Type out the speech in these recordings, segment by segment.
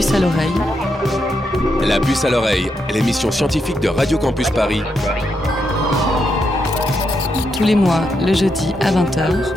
puce à l'oreille. La puce à l'oreille, l'émission scientifique de Radio Campus Paris. Tous les mois, le jeudi à 20h.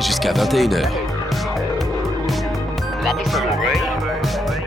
Jusqu'à 21h.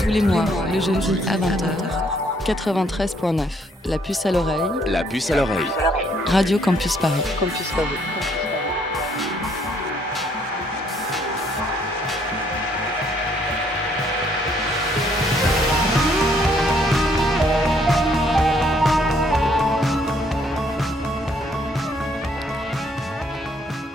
Tous les mois, le jeudi à 20h. 93.9. La puce à l'oreille. La puce à l'oreille. Radio Campus Paris. Campus Paris.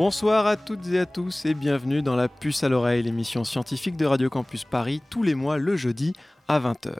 Bonsoir à toutes et à tous et bienvenue dans la puce à l'oreille, l'émission scientifique de Radio Campus Paris, tous les mois le jeudi à 20h.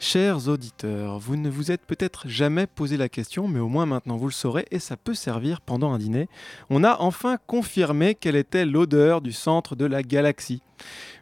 Chers auditeurs, vous ne vous êtes peut-être jamais posé la question, mais au moins maintenant vous le saurez et ça peut servir pendant un dîner. On a enfin confirmé quelle était l'odeur du centre de la galaxie.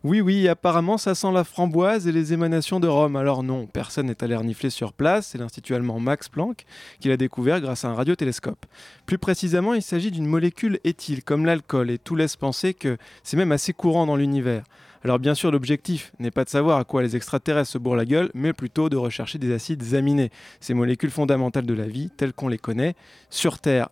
Oui, oui, apparemment ça sent la framboise et les émanations de Rome. Alors non, personne n'est allé renifler sur place, c'est l'Institut allemand Max Planck qui l'a découvert grâce à un radiotélescope. Plus précisément, il s'agit d'une molécule éthyle, comme l'alcool, et tout laisse penser que c'est même assez courant dans l'univers. Alors bien sûr, l'objectif n'est pas de savoir à quoi les extraterrestres se bourrent la gueule, mais plutôt de rechercher des acides aminés, ces molécules fondamentales de la vie telles qu'on les connaît sur Terre.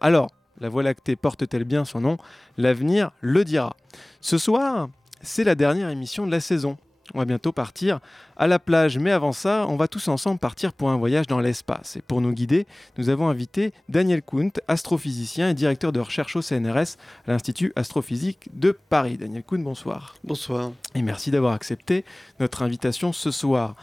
Alors, la Voie lactée porte-t-elle bien son nom? L'avenir le dira. Ce soir, c'est la dernière émission de la saison. On va bientôt partir à la plage, mais avant ça, on va tous ensemble partir pour un voyage dans l'espace. Et pour nous guider, nous avons invité Daniel Kuhnt, astrophysicien et directeur de recherche au CNRS, à l'Institut astrophysique de Paris. Daniel Kuhnt, bonsoir. Bonsoir. Et merci d'avoir accepté notre invitation ce soir.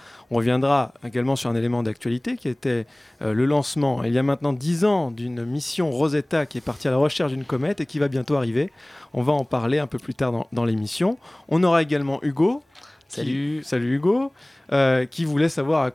On reviendra également sur un élément d'actualité qui était euh, le lancement, il y a maintenant 10 ans, d'une mission Rosetta qui est partie à la recherche d'une comète et qui va bientôt arriver. On va en parler un peu plus tard dans, dans l'émission. On aura également Hugo, Salut. Qui, salut Hugo, euh, qui voulait savoir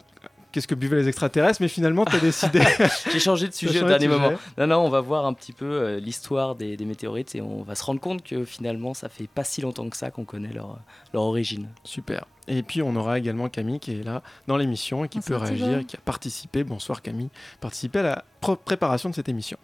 qu'est-ce que buvaient les extraterrestres, mais finalement tu as décidé. J'ai changé de sujet au de dernier moment. Non, non, on va voir un petit peu euh, l'histoire des, des météorites et on va se rendre compte que finalement, ça fait pas si longtemps que ça qu'on connaît leur, leur origine. Super. Et puis on aura également Camille qui est là dans l'émission et qui peut réagir, et qui a participé, bonsoir Camille, participé à la préparation de cette émission.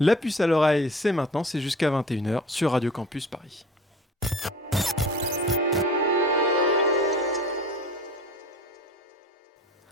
La puce à l'oreille, c'est maintenant, c'est jusqu'à 21h sur Radio Campus Paris.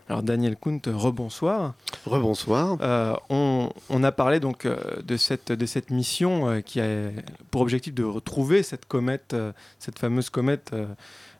Alors Daniel Kuhnt, rebonsoir. Rebonsoir. Euh, on, on a parlé donc euh, de cette, de cette mission euh, qui a pour objectif de retrouver cette comète, cette fameuse comète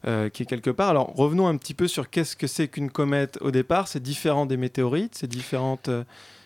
euh, qui est quelque part. Alors revenons un petit peu sur qu'est-ce que c'est qu'une comète au départ. C'est différent des météorites, c'est différentes.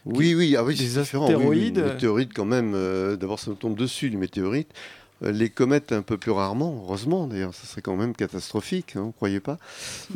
Oui, oui, ah oui, c'est différent. Oui, oui, astéroïdes. Une météorite, quand même, d'abord, ça nous tombe dessus, les météorites. Euh, Les comètes, un peu plus rarement, heureusement, d'ailleurs, ça serait quand même catastrophique, hein, vous ne croyez pas?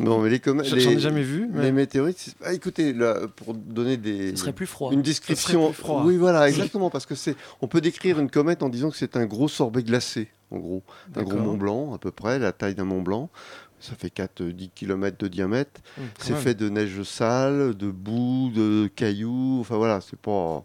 Non, mais les comètes. J'en ai jamais vu. mais- Les météorites, ah, écoutez, là, pour donner des. Ce serait plus froid. Une description. plus froid. Oui, voilà, exactement, parce que c'est. On peut décrire une comète en disant que c'est un gros sorbet glacé, en gros. Un gros. Mont Blanc, à peu près, la taille d'un Mont Blanc. Ça fait 4-10 km de diamètre. C'est fait de neige sale, de boue, de cailloux. Enfin voilà, c'est pas.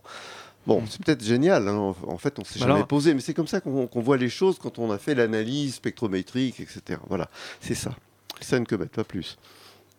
Bon, c'est peut-être génial. hein, En fait, on s'est Bah jamais posé, mais c'est comme ça qu'on voit les choses quand on a fait l'analyse spectrométrique, etc. Voilà, c'est ça. C'est ça une comète, pas plus.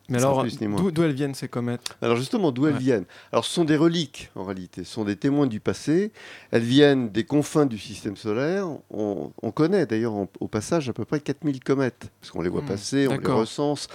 Mais alors, d'où elles viennent ces comètes? Alors justement, d'où elles Ouais. viennent? Alors ce sont des reliques en réalité, ce sont des témoins du passé. Elles viennent des confins du système solaire. On, on connaît d'ailleurs au passage à peu près 4000 comètes, parce qu'on les voit Hmm, passer, on les recense.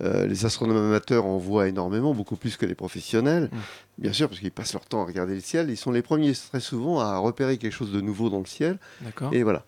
Euh, les astronomes amateurs en voient énormément, beaucoup plus que les professionnels. Hmm. Bien sûr, parce qu'ils passent leur temps à regarder le ciel. Ils sont les premiers très souvent à repérer quelque chose de nouveau dans le ciel. D'accord. Et voilà.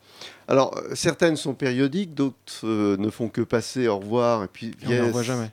Alors, euh, certaines sont périodiques, d'autres euh, ne font que passer, au revoir, et puis Et on ne revoit jamais.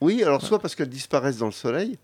Oui, alors soit parce qu'elles disparaissent dans le Soleil,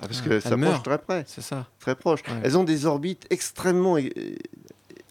ah, parce Ah, elles s'approchent meurent. très près, C'est ça. très proches. Ouais. Elles ont des orbites extrêmement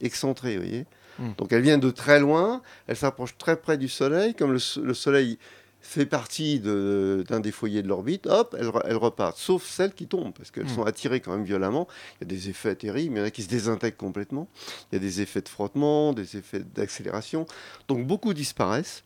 excentrées, vous voyez. Hmm. Donc elles viennent de très loin, elles s'approchent très près du Soleil, comme le, so- le Soleil fait partie de- d'un des foyers de l'orbite, hop, elles repartent, sauf celles qui tombent, parce qu'elles Hmm. sont attirées quand même violemment. Il y a des effets terribles, il y en a qui se désintègrent complètement, il y a des effets de frottement, des effets d'accélération. Donc beaucoup disparaissent,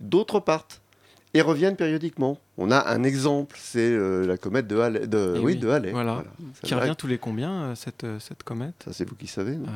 d'autres partent et reviennent périodiquement. On a un exemple, c'est euh, la comète de Halley. De, Eh oui, oui, de Halley. voilà. Qui revient tous les combien, euh, cette, euh, cette comète? Ça, c'est vous qui savez. non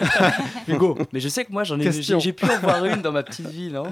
Hugo Mais je sais que moi, j'en ai, j'ai, j'ai pu en voir une dans ma petite vie, non?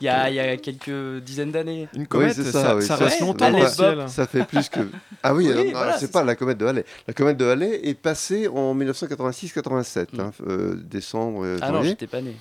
Il y, a, il y a quelques dizaines d'années. Une comète, c'est ça, ça, oui, ça ça, reste longtemps dans ciel. Ça fait plus que. Ah oui, Oui, voilà, c'est c'est pas la comète de Halley. La comète de Halley est passée en 1986-87, Mm. hein, euh, décembre, Ah non, j'étais pas né.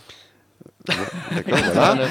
D'accord, voilà.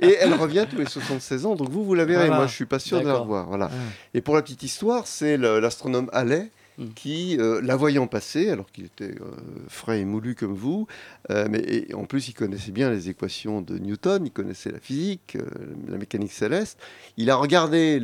Et elle revient tous les 76 ans, donc vous, vous la verrez. Voilà. Moi, je suis pas sûr de la revoir. Voilà. Ah. Et pour la petite histoire, c'est l'astronome Halley Mm. qui, euh, la voyant passer, alors qu'il était euh, frais et moulu comme vous, euh, mais et en plus il connaissait bien les équations de Newton, il connaissait la physique, euh, la mécanique céleste, il a regardé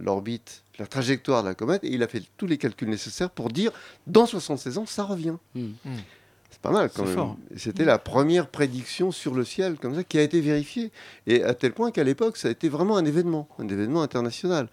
l'orbite, la trajectoire de la comète, et il a fait tous les calculs nécessaires pour dire, dans 76 ans, ça revient. Hmm. C'est pas mal quand même. C'était la première prédiction sur le ciel comme ça qui a été vérifiée. Et à tel point qu'à l'époque, ça a été vraiment un événement, un événement international.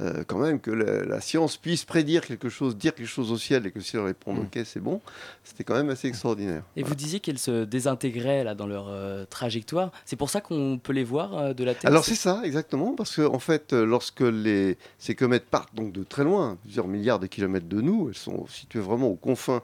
Euh, quand même que la, la science puisse prédire quelque chose, dire quelque chose au ciel et que le ciel réponde Mm. OK, c'est bon, c'était quand même assez extraordinaire. Et vous disiez qu'elles se désintégraient là, dans leur euh, trajectoire. C'est pour ça qu'on peut les voir euh, de la Terre? Alors c'est ça, exactement, parce que en fait, lorsque les, ces comètes partent donc de très loin, plusieurs milliards de kilomètres de nous, elles sont situées vraiment aux confins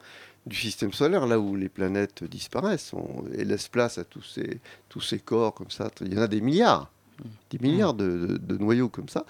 du système solaire, là où les planètes disparaissent, on- et laissent place à tous ces, tous ces corps comme ça. Il y en a des milliards, des milliards de, noyaux comme ça.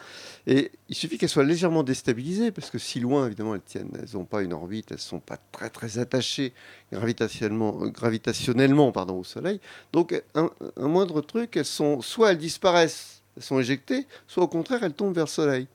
Et il suffit qu'elles soient légèrement déstabilisées, parce que si loin, évidemment, elles tiennent, elles n'ont pas une orbite, elles ne sont pas très très attachées gravitationnellement, euh, gravitationnellement pardon, au Soleil. Donc un, un moindre truc, elles sont, soit elles disparaissent, elles sont éjectées, soit au contraire elles tombent vers le Soleil.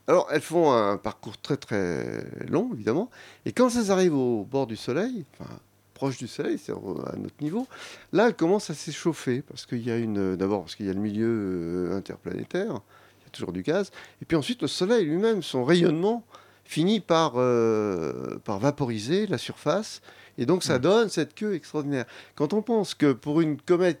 Alors elles font un parcours très très long évidemment, et quand elles arrivent au bord du Soleil, enfin proche du Soleil, c'est à notre niveau, là elles commencent à s'échauffer parce qu'il y a une, d'abord parce qu'il y a le milieu euh, interplanétaire, il y a toujours du gaz, et puis ensuite le Soleil lui-même, son rayonnement finit par, euh, par vaporiser la surface. Et donc ça donne cette queue extraordinaire. Quand on pense que pour une comète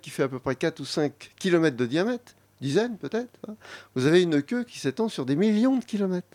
qui fait à peu près 4 ou 5 km de diamètre, dizaines peut-être, hein, vous avez une queue qui s'étend sur des millions de kilomètres.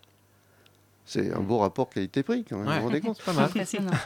C'est un beau rapport qualité-prix quand même, vous Ouais. vous rendez compte C'est pas mal.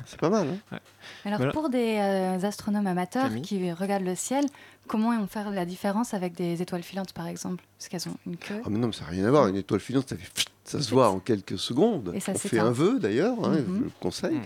C'est pas mal. hein Alors Voilà. pour des euh, astronomes amateurs Camille qui regardent le ciel, comment on faire la différence avec des étoiles filantes par exemple? Parce qu'elles ont une queue. ah mais non, mais ça n'a rien à voir. Une étoile filante, ça, fait ça se voit en quelques secondes. Et ça on fait un vœu d'ailleurs, hein, Mhm. je le conseille.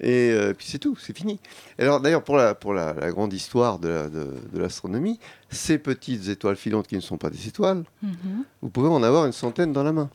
Et euh, puis c'est tout, c'est fini. Alors d'ailleurs, pour, la, pour la, la grande histoire de la- de- de l'astronomie, ces petites étoiles filantes qui ne sont pas des étoiles, Mhm. vous pouvez en avoir une centaine dans la main.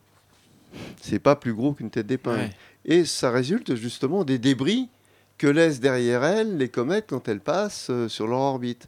C'est pas plus gros qu'une tête d'épingle. Ouais. Et ça résulte justement des débris que laissent derrière elles les comètes quand elles passent euh, sur leur orbite.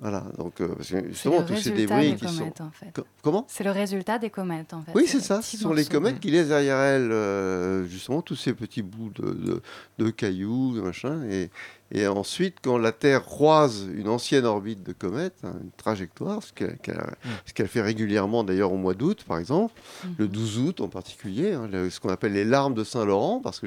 Voilà, donc euh, justement tous ces débris qui sont... comètes en fait. Co- Comment? C'est le résultat des comètes en fait. oui, c'est ça. Ce sont les comètes qui laissent derrière elles, euh, justement, tous ces petits bouts de, de- de cailloux, de machin. Et, et ensuite, quand la Terre croise une ancienne orbite de comète, hein, une trajectoire, ce qu'elle qu'elle- ce qu'elle fait régulièrement d'ailleurs au mois d'août, par exemple, Mhm. le 12 août en particulier, hein, le- ce qu'on appelle les larmes de Saint-Laurent, parce que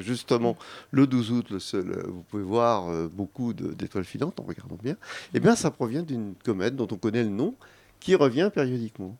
justement, le 12 août, le seul- euh, vous pouvez voir euh, beaucoup de- d'étoiles filantes en regardant bien. Et bien, ça provient d'une comète dont on connaît le nom, qui revient périodiquement.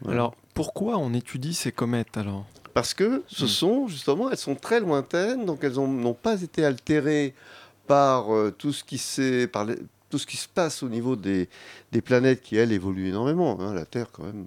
Voilà. Alors, pourquoi on étudie ces comètes alors? Parce que ce Mm. sont justement, elles sont très lointaines, donc elles ont- n'ont pas été altérées par euh, tout ce qui s'est, tout ce qui se passe au niveau des, des planètes qui elles évoluent énormément. hein. La Terre, quand même,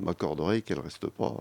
m'accorderait qu'elle reste pas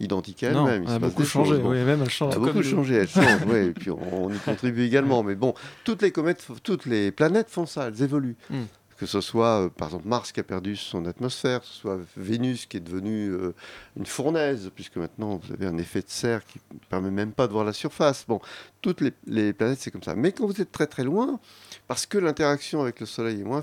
identique à elle-même. Elle a beaucoup choses. changé. Bon. Oui, même elle Elle change. a beaucoup changé, elle change, ouais, et puis on, on y contribue également. Mais bon, toutes les comètes, toutes les planètes font ça, elles évoluent. Mm. Que ce soit, euh, par exemple, Mars qui a perdu son atmosphère, que ce soit Vénus qui est devenue euh, une fournaise, puisque maintenant vous avez un effet de serre qui ne permet même pas de voir la surface. Bon, toutes les, les planètes, c'est comme ça. Mais quand vous êtes très très loin, parce que l'interaction avec le Soleil est moins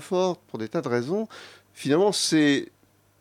forte, pour des tas de raisons, finalement, ces,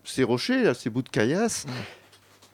ces rochers, là, ces bouts de caillasse,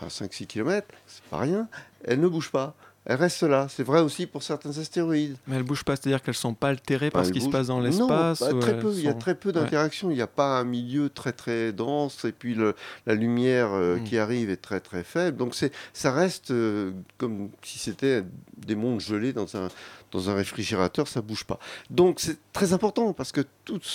à 5-6 km, c'est pas rien, elles ne bougent pas. Elles restent là. C'est vrai aussi pour certains astéroïdes. Mais elles bougent pas, c'est-à-dire qu'elles sont pas altérées par Enfin, ce qui se passe dans Non, l'espace bah, très peu. Il y a très peu d'interaction. Il n'y a pas un milieu très très dense et puis le- la lumière euh, Mm. qui arrive est très très faible. Donc c'est ça reste euh, comme si c'était des mondes gelés dans un dans un réfrigérateur. Ça bouge pas. Donc c'est très important parce que tout,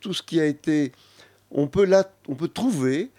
tout ce qui a été, on peut là, on peut trouver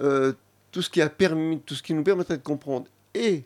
euh, tout ce qui a permis, tout ce qui nous permettrait de comprendre et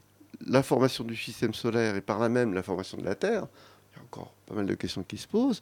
la formation du système solaire et par là même la formation de la Terre. Il y a encore pas mal de questions qui se posent.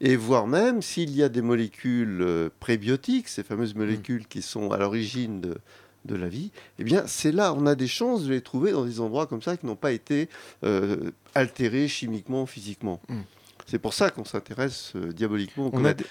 Et voire même s'il y a des molécules euh, prébiotiques, ces fameuses molécules qui sont à l'origine de, de la vie, eh bien c'est là, on a des chances de les trouver dans des endroits comme ça qui n'ont pas été euh, altérés chimiquement, physiquement. Mm. C'est pour ça qu'on s'intéresse euh, diaboliquement aux On, a comètes. des-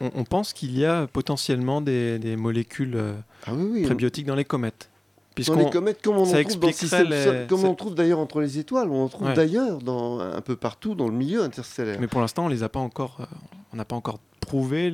on- on pense qu'il y a potentiellement des, des molécules euh, Ah oui, oui. prébiotiques dans les comètes. Dans Puisqu'on les comètes, comme on en trouve dans le expliquerait système les- sol- comme c'est- on en trouve d'ailleurs entre les étoiles, on en trouve Ouais. d'ailleurs dans un peu partout dans le milieu interstellaire. Mais pour l'instant, on les a pas encore. euh, on n'a pas encore prouvé,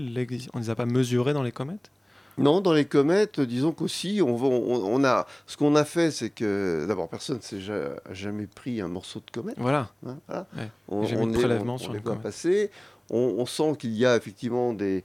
on ne les a pas mesurés dans les comètes? Non, dans les comètes, disons qu'aussi, on, on, on a, ce qu'on a fait, c'est que d'abord, personne ne s'est ja- jamais pris un morceau de comète. Voilà. hein, voilà. Ouais. On, on est- prélèvement on- sur les voit passer. On sent qu'il y a effectivement des,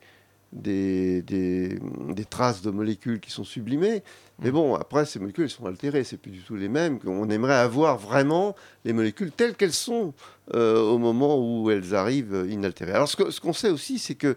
des, des, des traces de molécules qui sont sublimées. Mais Mm. bon, après, ces molécules elles sont altérées, c'est plus du tout les mêmes. On aimerait avoir vraiment les molécules telles qu'elles sont euh, au moment où elles arrivent inaltérées. Alors, ce que- ce qu'on sait aussi, c'est que,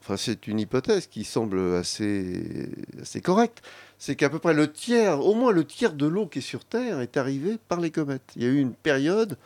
enfin, c'est une hypothèse qui semble assez, assez correcte, c'est qu'à peu près le tiers, au moins le tiers de l'eau qui est sur Terre est arrivé par les comètes. Il y a eu une période,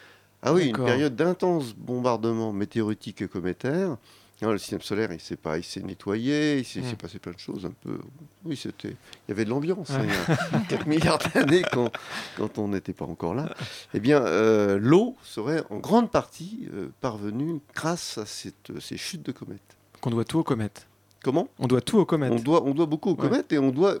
ah oui, une période d'intense bombardement météoritique et cométaire. Non, le système solaire, il s'est pas, il s'est nettoyé, il s'est il s'est Mm. passé plein de choses un peu. Oui, c'était, il y avait de l'ambiance. hein, il y a 4 milliards d'années quand, quand on n'était pas encore là. Eh bien, euh, l'eau serait en grande partie euh, parvenue grâce à cette, ces chutes de comètes. Qu'on doit tout aux comètes. Comment? On doit tout aux comètes. on doit, on doit beaucoup aux Ouais. comètes et on doit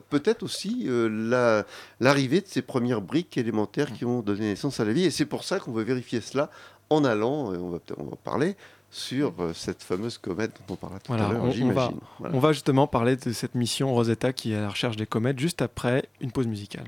peut-être aussi euh, la- l'arrivée de ces premières briques élémentaires qui ont donné naissance à la vie. Et c'est pour ça qu'on veut vérifier cela en allant, et on va on va parler, sur euh, cette fameuse comète dont on parlera tout Voilà, à l'heure, j'imagine. Voilà. On va justement parler de cette mission Rosetta qui est à la recherche des comètes juste après une pause musicale.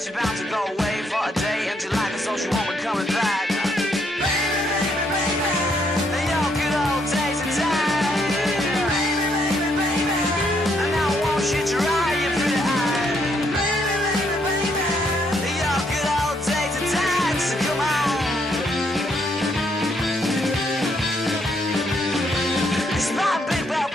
just about to go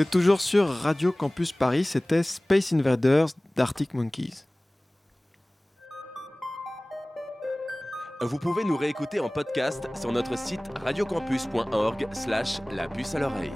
Vous êtes toujours sur Radio Campus Paris, c'était Space Invaders d'Arctic Monkeys. Vous pouvez nous réécouter en podcast sur notre site radiocampus.org slash la puce à l'oreille.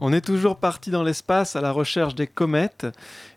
On est toujours parti dans l'espace à la recherche des comètes.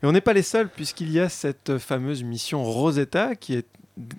Et on n'est pas les seuls, puisqu'il y a cette fameuse mission Rosetta qui est-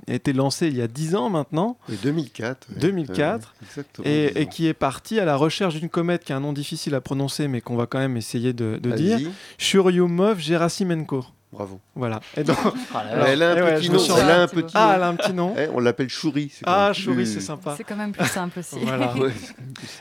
a été lancée il y a 10 ans maintenant, Et 2004. ouais. 2004, Euh, exactement. et, qui est partie à la recherche d'une comète qui a un nom difficile à prononcer, mais qu'on va quand même essayer de, de dire. Vas-y, Churyumov-Gerasimenko. Bravo. Voilà. Et donc- Ah là Alors, là. elle a un eh ouais, petit nom. suis- Elle a un Ah, petit ah, nom. elle a un petit nom. Eh, on l'appelle Chouri. Ah, Chouri, plus- c'est sympa. C'est quand même plus simple aussi. Voilà. Ouais.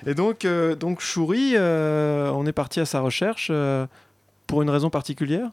Et donc, euh, donc Chouri, euh, on est parti à sa recherche euh, pour une raison particulière?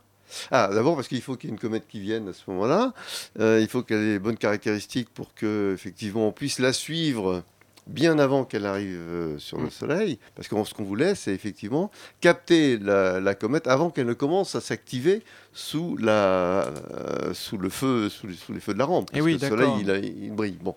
Ah, d'abord parce qu'il faut qu'il y ait une comète qui vienne à ce moment-là. Euh, il faut qu'elle ait les bonnes caractéristiques pour que effectivement on puisse la suivre bien avant qu'elle arrive euh, sur le Mm. Soleil, parce que ce qu'on voulait, c'est effectivement capter la, la comète avant qu'elle ne commence à s'activer sous, la, euh, sous le feu, sous, les- sous les feux de la rampe. Eh parce oui, que le. Soleil, il, a- il brille. Bon.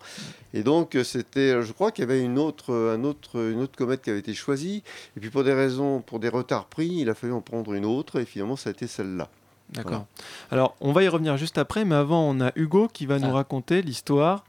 Et donc, c'était, je crois qu'il y avait une autre, un autre, une autre comète qui avait été choisie. Et puis, pour des raisons, pour des retards pris, il a fallu en prendre une autre. Et finalement, ça a été celle-là. D'accord. Alors, on va y revenir juste après, mais avant, on a Hugo qui va nous raconter l'histoire.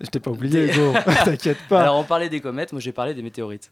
Je t'ai pas oublié, Des- Hugo. T'inquiète pas. Alors on parlait des comètes, moi j'ai parlé des météorites.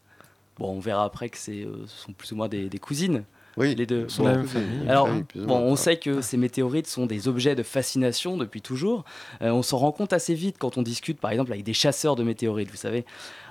Bon, on verra après que c'est euh, ce sont plus ou moins des, des cousines, Oui, les deux. sont la Bon. même famille. Alors, bon, on sait que ces météorites sont des objets de fascination depuis toujours. Euh, on s'en rend compte assez vite quand on discute, par exemple, avec des chasseurs de météorites, vous savez.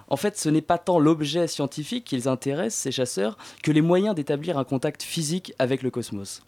En fait, ce n'est pas tant l'objet scientifique qui les intéresse, ces chasseurs, que les moyens d'établir un contact physique avec le cosmos.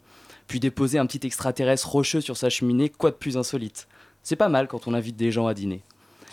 Puis déposer un petit extraterrestre rocheux sur sa cheminée, quoi de plus insolite C'est pas mal quand on invite des gens à dîner.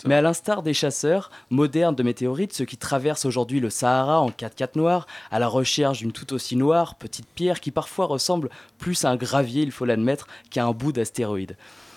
Mais à l'instar des chasseurs modernes de météorites, ceux qui traversent aujourd'hui le Sahara en 4x4 noir, à la recherche d'une tout aussi noire petite pierre qui parfois ressemble plus à un gravier, il faut l'admettre, qu'à un bout d'astéroïde.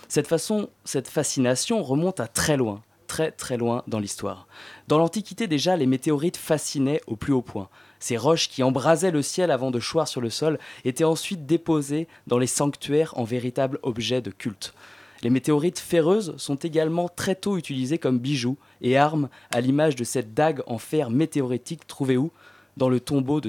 Cette façon, cette fascination remonte à très loin, très très loin dans l'histoire. Dans l'Antiquité déjà, les météorites fascinaient au plus haut point. Ces roches qui embrasaient le ciel avant de choir sur le sol étaient ensuite déposées dans les sanctuaires en véritables objets de culte. Les météorites ferreuses sont également très tôt utilisées comme bijoux et armes, à l'image de cette dague en fer météoritique trouvée où? Dans le tombeau de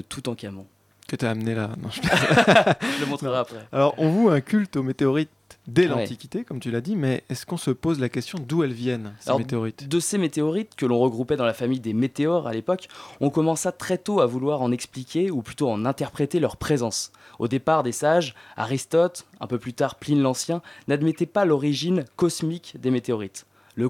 Toutankhamon. Que t'as amené là? Non, je- Je le montrerai après. Alors, on voue un culte aux météorites dès Ouais. l'Antiquité, comme tu l'as dit, mais est-ce qu'on se pose la question d'où elles viennent, ces Alors, météorites? De ces météorites, que l'on regroupait dans la famille des météores à l'époque, on commença très tôt à vouloir en expliquer, ou plutôt en interpréter leur présence. Au départ des sages, Aristote, un peu plus tard Pline l'Ancien, n'admettait pas l'origine cosmique des météorites. Le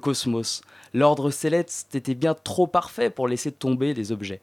cosmos, l'ordre céleste était bien trop parfait pour laisser tomber des objets.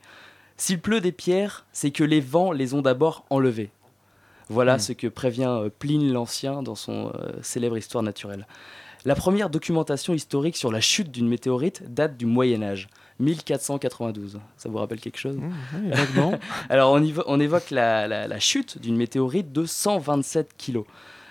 S'il pleut des pierres, c'est que les vents les ont d'abord enlevées. Voilà Hmm. ce que prévient euh, Pline l'Ancien dans son euh, célèbre Histoire naturelle. La première documentation historique sur la chute d'une météorite date du Moyen Âge, 1492. Ça vous rappelle quelque chose? Mmh, oui, vaguement. Alors on, évo- on évoque la, la- la chute d'une météorite de 127 kilos.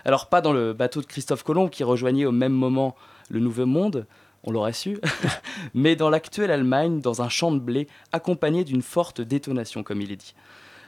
Alors pas dans le bateau de Christophe Colomb qui rejoignait au même moment le Nouveau Monde, on l'aurait su, mais dans l'actuelle Allemagne, dans un champ de blé, accompagné d'une forte détonation, comme il est dit.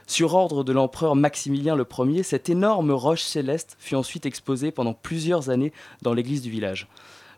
Sur ordre de l'empereur Maximilien Ier, cette énorme roche céleste fut ensuite exposée pendant plusieurs années dans l'église du village.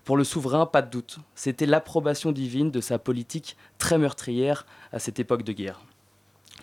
Pour le souverain, pas de doute, c'était l'approbation divine de sa politique très meurtrière à cette époque de guerre.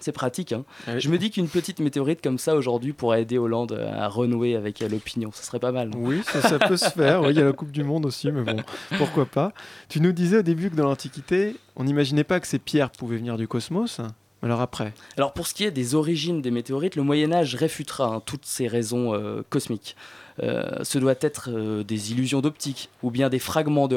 C'est pratique, hein Oui. Je me dis qu'une petite météorite comme ça aujourd'hui pourrait aider Hollande à renouer avec euh, l'opinion. Ce serait pas mal. Oui, ça, ça peut se faire. Oui, il y a la Coupe du Monde aussi, mais bon, pourquoi pas? Tu nous disais au début que dans l'Antiquité, on n'imaginait pas que ces pierres pouvaient venir du cosmos. Alors après, Alors pour ce qui est des origines des météorites, le Moyen Âge réfutera hein, toutes ces raisons euh, cosmiques. Euh, ce doit être euh, des illusions d'optique ou bien des fragments de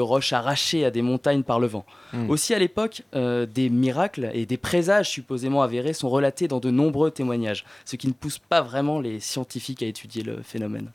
roches arrachés à des montagnes par le vent. Hmm. Aussi à l'époque, des miracles et des présages supposément avérés sont relatés dans de nombreux témoignages, ce qui ne pousse pas vraiment les scientifiques à étudier le phénomène.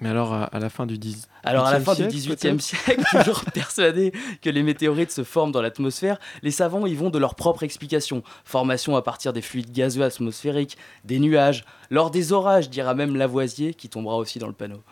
Mais alors à, la fin du 10 Alors à la fin du siècle, XVIIIe siècle, toujours persuadés que les météorites se forment dans l'atmosphère, les savants y vont de leur propre explication. Formation à partir des fluides gazeux atmosphériques, des nuages, lors des orages, dira même Lavoisier, qui tombera aussi dans le panneau.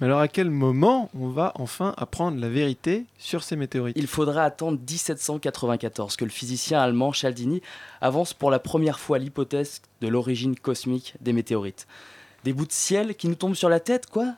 Mais alors à quel moment on va enfin apprendre la vérité sur ces météorites? Il faudra attendre 1794 que le physicien allemand Cialdini avance pour la première fois l'hypothèse de l'origine cosmique des météorites. Des bouts de ciel qui nous tombent sur la tête, quoi?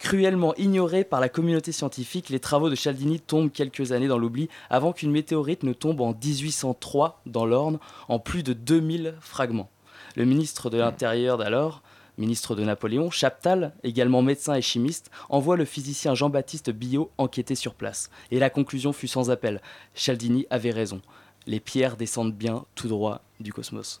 Cruellement ignorés par la communauté scientifique, les travaux de Cialdini tombent quelques années dans l'oubli avant qu'une météorite ne tombe en 1803 dans l'Orne en plus de 2000 fragments. Le ministre de l'Intérieur d'alors, ministre de Napoléon, Chaptal, également médecin et chimiste, envoie le physicien Jean-Baptiste Biot enquêter sur place. Et la conclusion fut sans appel. Cialdini avait raison. Les pierres descendent bien tout droit du cosmos.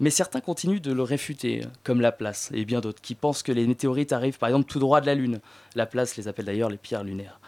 Mais certains continuent de le réfuter, comme Laplace et bien d'autres, qui pensent que les météorites arrivent par exemple tout droit de la Lune. Laplace les appelle d'ailleurs les pierres lunaires.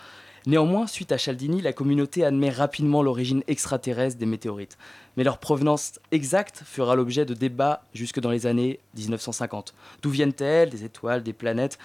Néanmoins, suite à Cialdini, la communauté admet rapidement l'origine extraterrestre des météorites. Mais leur provenance exacte fera l'objet de débats jusque dans les années 1950. D'où viennent-elles Des étoiles, des planètes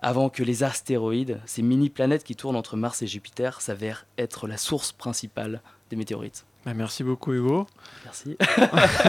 Avant que les astéroïdes, ces mini-planètes qui tournent entre Mars et Jupiter, s'avèrent être la source principale des météorites? Bah, merci beaucoup Hugo. Merci.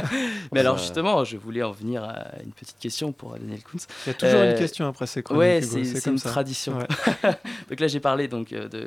Mais alors Euh, justement, je voulais en venir à une petite question pour Daniel Kuntz. Il y a toujours Euh, une question après ces chroniques. Ouais, Hugo, c'est c'est comme une ça. tradition. Ouais. donc là, j'ai parlé donc euh, de,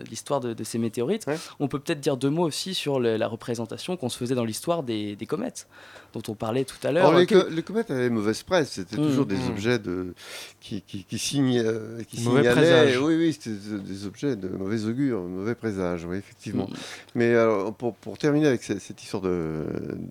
de l'histoire de, de ces météorites. Ouais. On peut peut-être dire deux mots aussi sur le- la représentation qu'on se faisait dans l'histoire des, des comètes, dont on parlait tout à l'heure. Alors, les, Que- co- les comètes avaient mauvaise presse, c'était Mm, toujours des mm. objets de, qui, qui, qui, signa- euh, qui Mauvais signalaient. présage. Oui, oui, c'était des- des objets de mauvais augure, mauvais présage, oui, effectivement. Mm. Mais alors, pour, pour terminer avec ce- cette histoire de,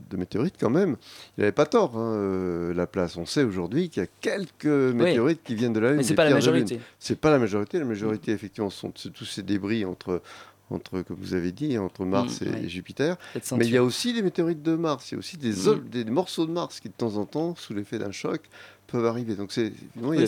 de météorites, quand même, il n'avait pas tort, hein, euh, la place. On sait aujourd'hui qu'il y a quelques météorites qui viennent de la Lune. Mais c'est des pas la majorité. C'est pas la majorité. La majorité, effectivement, sont tous ces débris entre, entre, comme vous avez dit, entre Mars Mm, et ouais. Jupiter. Mais il y a aussi des météorites de Mars. Il y a aussi des, Mm. des morceaux de Mars qui, de temps en temps, sous l'effet d'un choc, peuvent arriver. Donc, c'est, Oui, hein.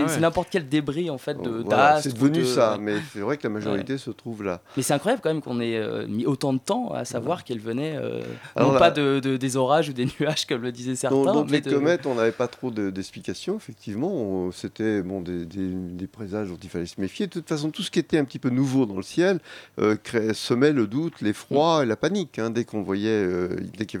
Ah ouais. n'importe quel débris en fait de Voilà, d'astres c'est devenu de- ça, ouais. mais c'est vrai que la majorité se trouve là. Mais c'est incroyable quand même qu'on ait euh, mis autant de temps à savoir qu'elles venaient euh, Alors non là- pas de, de- des orages ou des nuages comme le disaient certains, Donc, donc mais les de- comètes, on n'avait pas trop de- d'explications, effectivement. C'était bon, des, des- des présages dont il fallait se méfier. De toute façon, tout ce qui était un petit peu nouveau dans le ciel euh, créait- semait le doute, l'effroi et la panique. hein. dès qu'on voyait, euh, dès qu'il y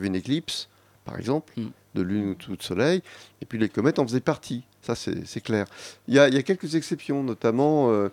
avait une éclipse, par exemple, Mm. De lune ou de soleil, et puis les comètes en faisaient partie. Ça, c'est clair. Il y, a, il y a quelques exceptions, notamment euh,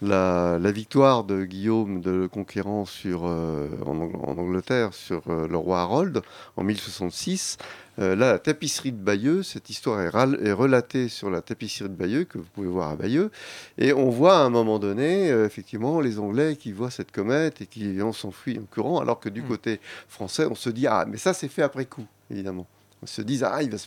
la, la victoire de Guillaume de Conquérant sur, euh, en, Ang- en Angleterre sur euh, le roi Harold en 1066. Euh, là, la tapisserie de Bayeux, cette histoire est, est relatée sur la tapisserie de Bayeux, que vous pouvez voir à Bayeux. Et on voit à un moment donné, effectivement, les Anglais qui voient cette comète et qui on s'enfuit en courant, alors que du Mm. côté français, on se dit Ah, mais ça, c'est fait après coup, évidemment. On se dit Ah, il va se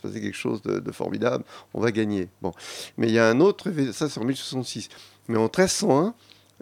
passer quelque chose de, de formidable, on va gagner. Bon. Mais il y a un autre, ça c'est en 1066. Mais en 1301,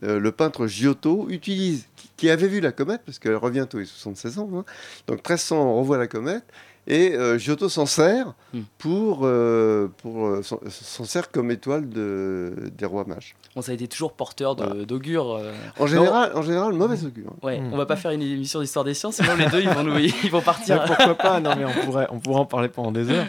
euh, le peintre Giotto utilise, qui, qui avait vu la comète, parce qu'elle revient tous les 76 ans, hein. donc 1300, on revoit la comète, et euh, Giotto s'en sert Hmm. pour, euh, pour euh, s'en- s'en sert comme étoile de, des rois mages. Bon, ça a été toujours porteur de- Voilà. d'augure. euh. En général, en général, mauvais augure. Ouais, Mm. on va pas faire une émission d'histoire des sciences, sinon les deux ils vont, nous, ils vont partir. Pourquoi pas? Non, mais on pourrait, on pourrait en parler pendant des heures.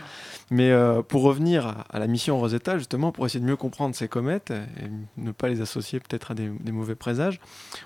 Mais euh, pour revenir à, à la mission Rosetta, justement, pour essayer de mieux comprendre ces comètes et ne pas les associer peut-être à des, des mauvais présages,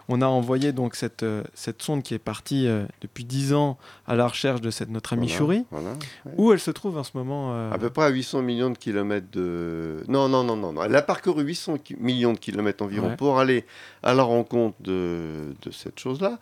on a envoyé donc cette, euh, cette sonde qui est partie euh, depuis 10 ans à la recherche de cette, notre amie Voilà. Où elle se trouve en ce moment euh, À peu près à 800 millions de kilomètres de... Non, non, non, non, non. Elle a parcouru 800 ki- millions de kilomètres environ Ouais. pour aller à la rencontre de, de cette chose-là,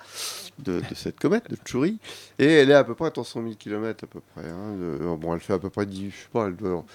de, de cette comète, de Tchouri. Et elle est à peu près à 300 000 kilomètres à peu près. hein, de- Bon, elle fait à peu près 10... Je sais pas, elle doit...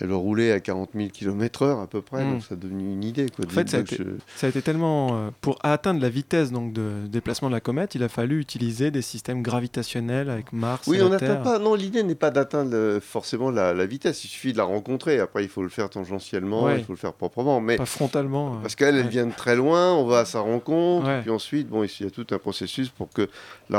Elle rouler à 40 000 km heure à peu près, Mm. donc ça a devenu une idée. Quoi, En fait, de- ça a été- je- Ça a été tellement. euh, pour atteindre la vitesse donc, de déplacement de la comète, il a fallu utiliser des systèmes gravitationnels avec Mars. Oui, et on n'atteint pas. Non, l'idée n'est pas d'atteindre euh, forcément la, la vitesse. Il suffit de la rencontrer. Après, il faut le faire tangentiellement, Ouais. il faut le faire proprement. Mais Pas frontalement. euh. Parce qu'elle, elle vient de très loin, on va à sa rencontre, Ouais. puis ensuite, bon, il y a tout un processus pour que la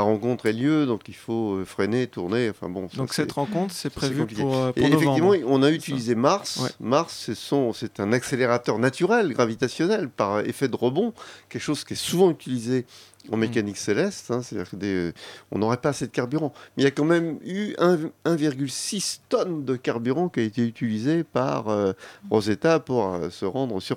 rencontre ait lieu, donc il faut euh, freiner, tourner, enfin bon. ça, Donc cette rencontre, c'est prévu pour, euh, pour Et effectivement, novembre. on a utilisé Mars. Ouais. Mars, c'est un accélérateur naturel, gravitationnel, par effet de rebond, quelque chose qui est souvent utilisé en Mm. mécanique céleste. hein, C'est-à-dire qu'on n'aurait pas assez de carburant. Mais il y a quand même eu un- 1,6 tonnes de carburant qui a été utilisé par euh, Rosetta pour euh, se rendre sur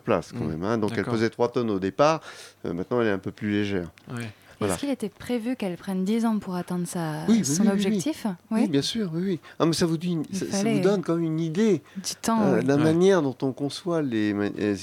place, quand Mm. même. hein. Donc elle pesait 3 tonnes au départ. Euh, maintenant, elle est un peu plus légère. Ouais. Voilà. Est-ce qu'il était prévu qu'elle prenne 10 ans pour atteindre sa, Oui, oui, son oui, oui, objectif Oui, bien sûr, oui, oui. Ah, mais ça vous, dit une- Il ça, ça fallait- vous donne quand même une idée Du temps. euh, la Ouais. manière dont on conçoit les,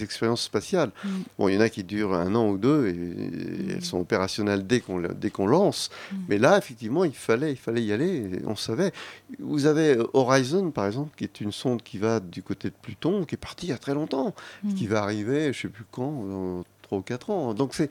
expériences spatiales. Mm. Bon, il y en a qui durent un an ou deux et, et elles sont opérationnelles dès qu'on le- dès qu'on lance. Mm. Mais là, effectivement, il fallait, il fallait y aller. on savait. Vous avez euh, Horizon, par exemple, qui est une sonde qui va du côté de Pluton, qui est partie il y a très longtemps, Mm. qui va arriver, je sais plus quand, dans 3 ou 4 ans. Donc c'est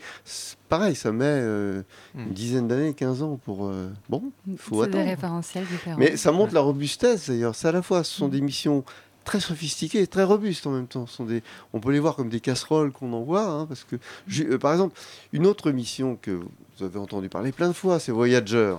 pareil, ça met euh, une dizaine d'années, 15 ans pour... euh, bon, faut C'est des attendre. référentiels différents. Mais ça montre la robustesse d'ailleurs. C'est à la fois, ce sont des missions très sophistiquées et très robustes en même temps. Ce sont des, on peut les voir comme des casseroles qu'on envoie. hein, parce que, euh, par exemple, une autre mission que vous avez entendu parler plein de fois, c'est Voyager.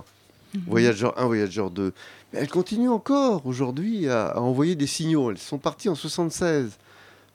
Mhm. Voyager 1, Voyager 2. Mais elles continuent encore aujourd'hui à, à envoyer des signaux. Elles sont parties en 76.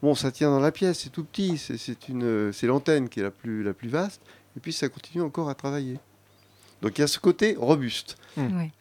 Bon, ça tient dans la pièce, c'est tout petit, c'est- c'est une, c'est l'antenne qui est la plus, la plus vaste, et puis ça continue encore à travailler. Donc il y a ce côté robuste. Oui.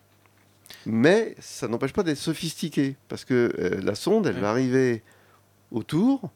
Mais ça n'empêche pas d'être sophistiqué, parce que euh, la sonde, elle Ouais. va arriver autour,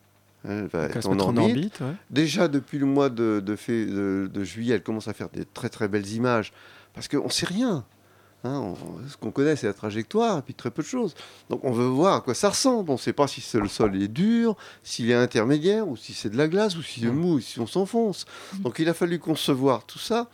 elle va Donc, être en en orbite. orbite. ouais. Déjà depuis le mois de, de- de juillet, elle commence à faire des très très belles images Parce qu'on ne sait rien. Hein, on- ce qu'on connaît, c'est la trajectoire, et puis très peu de choses. Donc on veut voir à quoi ça ressemble. On ne sait pas si le sol est dur, s'il est intermédiaire, ou si c'est de la glace, ou si c'est mou, ou si on s'enfonce. Donc il a fallu concevoir tout ça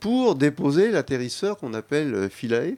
pour déposer l'atterrisseur qu'on appelle euh, Philae,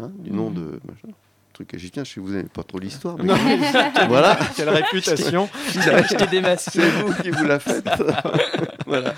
hein, du nom de machin. Truc égyptien, je sais que vous n'aimez pas trop l'histoire. mais- Non, voilà, quelle réputation. Je t'ai démasqué. c'est vous qui vous la faites. voilà.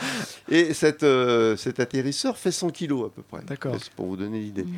Et cette, euh, cet atterrisseur fait 100 kilos à peu près. D'accord. C'est pour vous donner l'idée. Mm.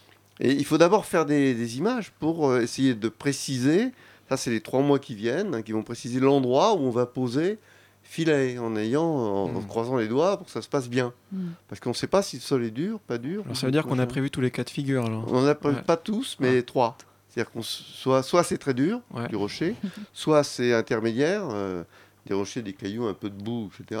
Et il faut d'abord faire des, des images pour euh, essayer de préciser. Ça, c'est les trois mois qui viennent, hein, qui vont préciser l'endroit où on va poser filet, en ayant, en, en Mm. croisant les doigts pour que ça se passe bien. Mm. Parce qu'on ne sait pas si le sol est dur, pas dur. Alors, ça veut dire qu'on a prévu tous les cas de figure. Alors. On n'a prévu Ouais. pas tous, mais trois. C'est-à-dire qu'on soit, soit c'est très dur, Ouais. du rocher, soit c'est intermédiaire, euh, des rochers, des cailloux, un peu de boue, etc.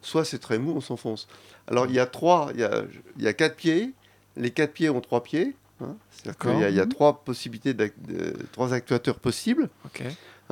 Soit c'est très mou, on s'enfonce. Alors il y a trois, il y a, il y a quatre pieds. Les quatre pieds ont trois pieds. Hein. C'est-à-dire D'accord. qu'il y a- il y, a trois possibilités, trois actuateurs possibles.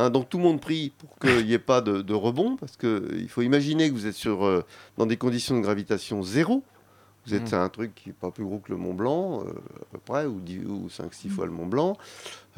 Hein, donc tout le monde prie pour qu'il n'y ait pas de, de rebond, parce qu'il faut imaginer que vous êtes sur, euh, dans des conditions de gravitation zéro. Vous êtes Mm. à un truc qui n'est pas plus gros que le Mont Blanc, euh, à peu près, ou, 10 ou 5-6 fois le Mont Blanc.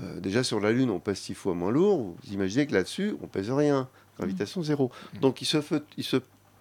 Euh, déjà sur la Lune, on pèse 6 fois moins lourd. Vous imaginez que là-dessus, on pèse rien. Gravitation zéro. Mm. Donc il, se fait, il, se,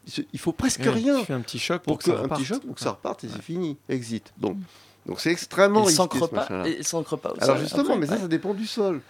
il, se- il faut presque Ouais, rien Tu fais un petit choc pour pour, que, que ça un reparte. petit choc pour que ça reparte et Ouais. c'est fini. Exit. Donc donc c'est extrêmement Il risqué s'ancre ce pas, machin-là. il s'ancre pas au Alors justement, après, mais ça, ouais. ça dépend du sol.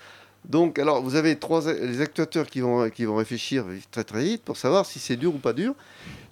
Donc, alors, vous avez trois, les actuateurs qui vont, qui vont réfléchir très très vite pour savoir si c'est dur ou pas dur.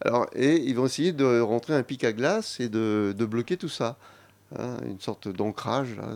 Alors, et ils vont essayer de rentrer un pic à glace et de, de bloquer tout ça. Hein, une sorte d'ancrage. là.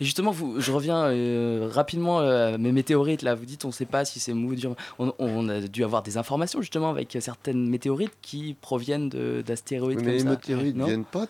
Et justement, vous, je reviens euh, rapidement euh, à mes météorites. Là, vous dites, on ne sait pas si c'est mou, dur. On, on a dû avoir des informations justement avec certaines météorites qui proviennent de- d'astéroïdes Oui, comme mais les ça. météorites ne viennent pas.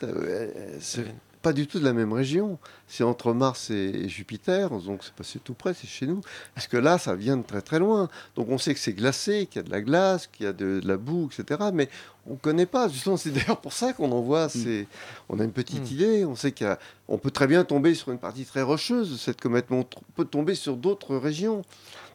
Pas du tout de la même région. C'est entre Mars et Jupiter, donc c'est passé tout près, c'est chez nous. Parce que là, ça vient de très très loin. Donc on sait que c'est glacé, qu'il y a de la glace, qu'il y a de, de la boue, etc. Mais on ne connaît pas. Justement, c'est d'ailleurs pour ça qu'on envoie. ces- On a une petite Mm. idée. On sait qu'on peut très bien tomber sur une partie très rocheuse de cette comète, mais on peut tomber sur d'autres régions.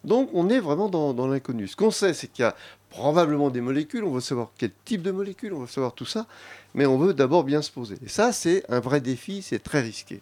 Donc on est vraiment dans, dans l'inconnu. Ce qu'on sait, c'est qu'il y a probablement des molécules. On veut savoir quel type de molécules, on veut savoir tout ça. Mais on veut d'abord bien se poser. Et ça, c'est un vrai défi, c'est très risqué.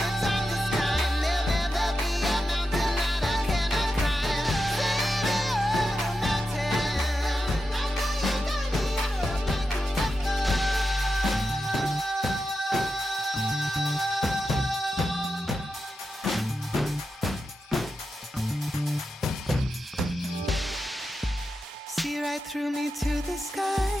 Through me to the sky.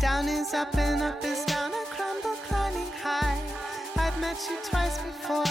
Down is up and up is down. I crumble climbing high. I've met you twice before.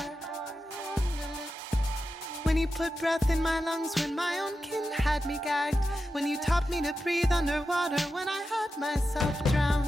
When you put breath in my lungs, when my own kin had me gagged. When you taught me to breathe underwater, when I had myself drowned.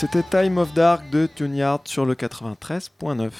C'était Time of Dark de Tuneyard sur le 93.9.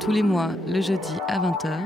Tous les mois, le jeudi à 20h,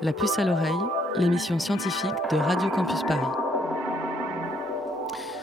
La puce à l'oreille, l'émission scientifique de Radio Campus Paris.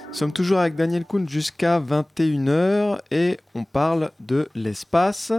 Nous sommes toujours avec Daniel Kuhn jusqu'à 21h et on parle de l'espace.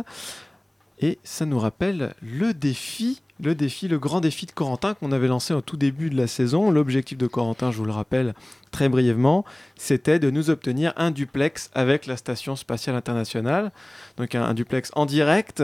Et ça nous rappelle le défi, le défi, le grand défi de Corentin qu'on avait lancé au tout début de la saison. L'objectif de Corentin, je vous le rappelle très brièvement, c'était de nous obtenir un duplex avec la Station spatiale internationale. Donc un, duplex en direct.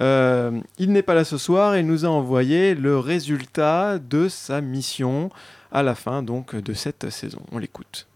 Euh, il n'est pas là ce soir il nous a envoyé le résultat de sa mission à la fin donc de cette saison. On l'écoute.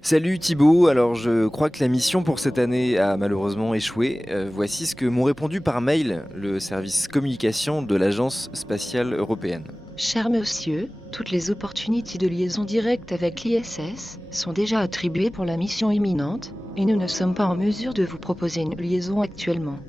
Salut Thibaut, alors je crois que la mission pour cette année a malheureusement échoué. Euh, voici ce que m'ont répondu par mail le service communication de l'Agence spatiale européenne. Cher monsieur, toutes les opportunités de liaison directe avec l'ISS sont déjà attribuées pour la mission imminente et nous ne sommes pas en mesure de vous proposer une liaison actuellement.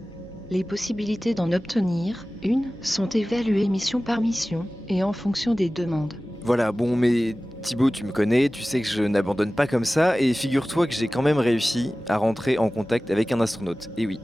Les possibilités d'en obtenir une sont évaluées mission par mission et en fonction des demandes. Voilà, bon mais Thibaut tu me connais, tu sais que je n'abandonne pas comme ça et figure-toi que j'ai quand même réussi à rentrer en contact avec un astronaute. Et oui.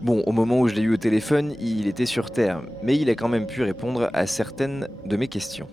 Bon, au moment où je l'ai eu au téléphone, il était sur Terre, mais il a quand même pu répondre à certaines de mes questions.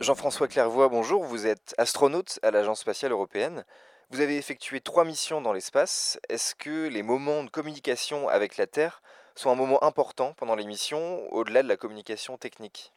Jean-François Clairvoy, bonjour, vous êtes astronaute à l'Agence spatiale européenne. Vous avez effectué trois missions dans l'espace. Est-ce que les moments de communication avec la Terre sont un moment important pendant les missions, au-delà de la communication technique?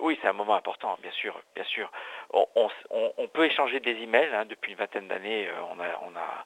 Oui, c'est un moment important, bien sûr, bien sûr. On, on- on- on peut échanger des emails hein, depuis une vingtaine d'années. euh, On, a, on, a,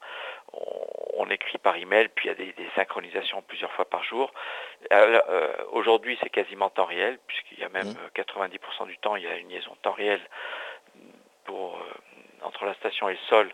on, on écrit par email, puis il y a des, des synchronisations plusieurs fois par jour. Alors, euh, Aujourd'hui, c'est quasiment temps réel, puisqu'il y a même Mhm. euh, 90% du temps, il y a une liaison temps réel pour, euh, entre la station et le sol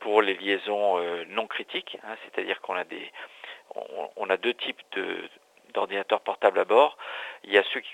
pour les liaisons euh, non critiques, hein, c'est-à-dire qu'on a des, on, on a deux types de- d'ordinateurs portables à bord. Il y a ceux qui,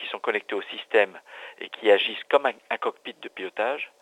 qui sont connectés au système et qui agissent comme un, cockpit de pilotage.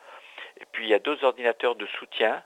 Et puis il y a d'autres ordinateurs de soutien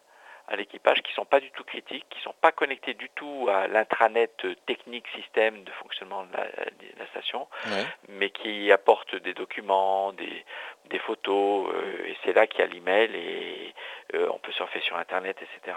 à l'équipage qui ne sont pas du tout critiques, qui ne sont pas connectés du tout à l'intranet euh, technique système de fonctionnement de la, de la station, Ouais. mais qui apportent des documents, des, des photos, euh, et c'est là qu'il y a l'email et euh, on peut surfer sur Internet, etc.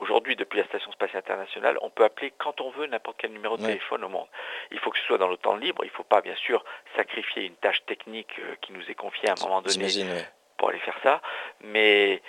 Aujourd'hui, depuis la Station spatiale internationale, on peut appeler quand on veut n'importe quel numéro de Ouais. téléphone au monde. Il faut que ce soit dans le temps libre, il ne faut pas bien sûr sacrifier une tâche technique euh, qui nous est confiée à un moment donné ouais. pour aller faire ça, mais,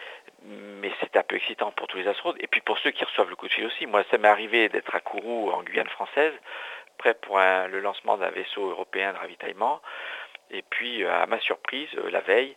mais c'est un peu excitant pour tous les astronautes, et puis pour ceux qui reçoivent le coup de fil aussi. Moi, ça m'est arrivé d'être à Kourou, en Guyane française, prêt pour le lancement d'un vaisseau européen de ravitaillement, et puis euh, à ma surprise, euh, la veille,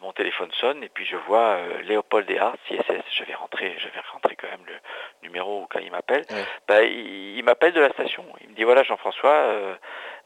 mon téléphone sonne, et puis je vois euh, Léopold Ehart, CSS, je vais rentrer, je vais rentrer quand même le numéro quand il m'appelle. Bah, il, il m'appelle de la station, il me dit voilà Jean-François, euh,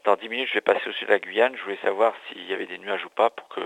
dans 10 minutes je vais passer au-dessus de la Guyane, je voulais savoir s'il y avait des nuages ou pas pour que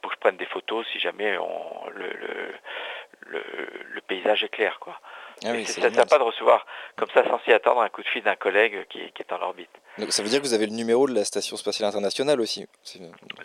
pour que je prenne des photos si jamais on, le, le, le, le paysage est clair. Quoi. Ah oui, c'est sympa de recevoir comme ça sans s'y attendre un coup de fil d'un collègue qui, est- qui est en orbite. Donc, ça veut dire que vous avez le numéro de la Station spatiale internationale aussi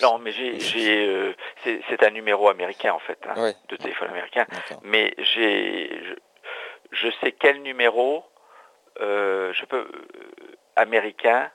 Non, mais j'ai, euh, c'est, un numéro américain en fait, hein, Ouais. de téléphone américain. Mais j'ai, je, je sais quel numéro euh, je peux euh, américain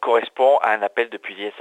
correspond à un appel depuis l'ISS.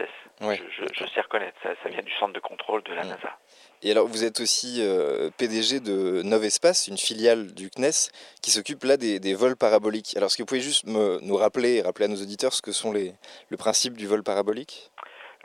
Je, je- je sais reconnaître. Ça, ça vient du centre de contrôle de la. NASA. Et alors, vous êtes aussi euh, PDG de Novespace, une filiale du CNES, qui s'occupe là des, des vols paraboliques. Alors, est-ce que vous pouvez juste me, nous rappeler et rappeler à nos auditeurs ce que sont les, le principe du vol parabolique?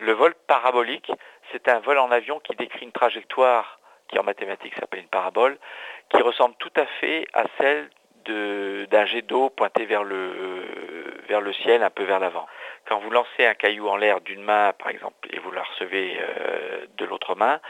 Le vol parabolique, c'est un vol en avion qui décrit une trajectoire qui en mathématiques s'appelle une parabole, qui ressemble tout à fait à celle de- d'un jet d'eau pointé vers le, vers le ciel, un peu vers l'avant. Quand vous lancez un caillou en l'air d'une main, par exemple, et vous la recevez euh, de l'autre main,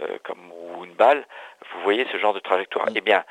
euh, comme ou une balle, vous voyez ce genre de trajectoire. Eh bien,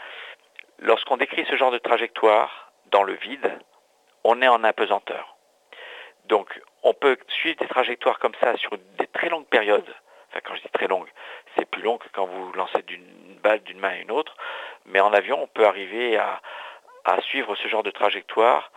lorsqu'on décrit ce genre de trajectoire dans le vide, on est en apesanteur. Donc, on peut suivre des trajectoires comme ça sur des très longues périodes. Enfin, quand je dis très longues, c'est plus long que quand vous lancez d'une balle d'une main à une autre. Mais en avion, on peut arriver à, à suivre ce genre de trajectoire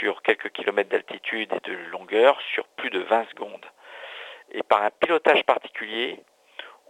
sur quelques kilomètres d'altitude et de longueur sur plus de 20 secondes. Et par un pilotage particulier,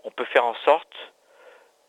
on peut faire en sorte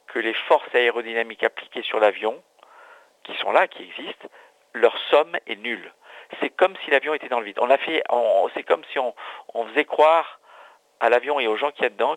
que les forces aérodynamiques appliquées sur l'avion, qui sont là, qui existent, leur somme est nulle. C'est comme si l'avion était dans le vide. On a fait, c'est comme si on, on faisait croire à l'avion et aux gens qui y a dedans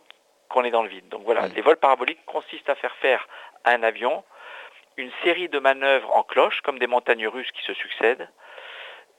qu'on est dans le vide. Donc voilà, les vols paraboliques consistent à faire faire à un avion une série de manœuvres en cloche, comme des montagnes russes qui se succèdent.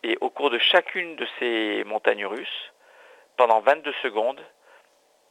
Et au cours de chacune de ces montagnes russes, pendant 22 secondes,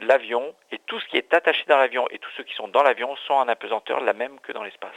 l'avion et tout ce qui est attaché dans l'avion et tous ceux qui sont dans l'avion sont en apesanteur la même que dans l'espace.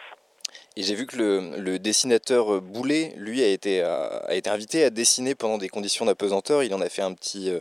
Et j'ai vu que le, le dessinateur euh, Boulet, lui, a été, a, a été invité à dessiner pendant des conditions d'apesanteur. Il en a fait un petit, euh,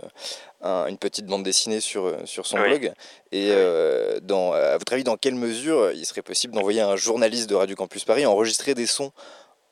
un- une petite bande dessinée sur, euh, sur son Oui. blog. Et euh, dans, à votre avis, dans quelle mesure il serait possible d'envoyer un journaliste de Radio Campus Paris enregistrer des sons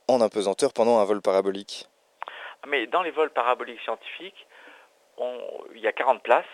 en apesanteur pendant un vol parabolique? Mais dans les vols paraboliques scientifiques, on- il y a 40 places.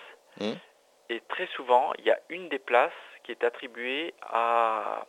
Mhm. Et très souvent, il y a une des places qui est attribuée à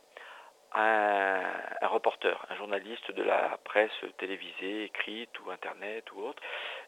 un, un reporter, un journaliste de la presse télévisée, écrite ou internet ou autre.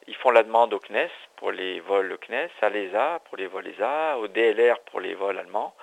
Ils font la demande au CNES pour les vols CNES, à l'ESA pour les vols ESA, au DLR pour les vols allemands.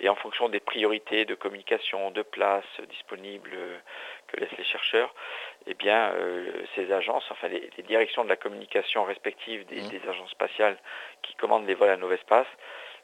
Et en fonction des priorités de communication, de places disponibles que laissent les chercheurs, eh bien, euh, ces agences, enfin les, les directions de la communication respectives des, Mhm. des agences spatiales qui commandent les vols à Novespace,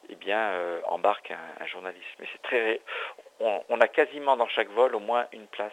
eh bien, euh, embarquent un, un journaliste. Mais c'est très, on, on a quasiment dans chaque vol au moins une place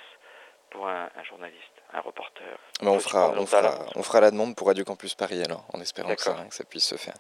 pour un, un journaliste, un reporter. Mais on, fera, on, fera, on fera la demande pour Radio Campus Paris alors, en espérant que ça, D'accord. que ça puisse se faire.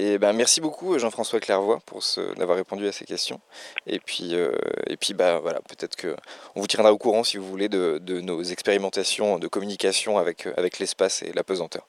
Et ben, merci beaucoup Jean-François Clairvoy pour d'avoir répondu à ces questions. Et puis, euh, et puis bah, voilà, peut-être que on vous tiendra au courant si vous voulez de, de nos expérimentations de communication avec, avec l'espace et la pesanteur.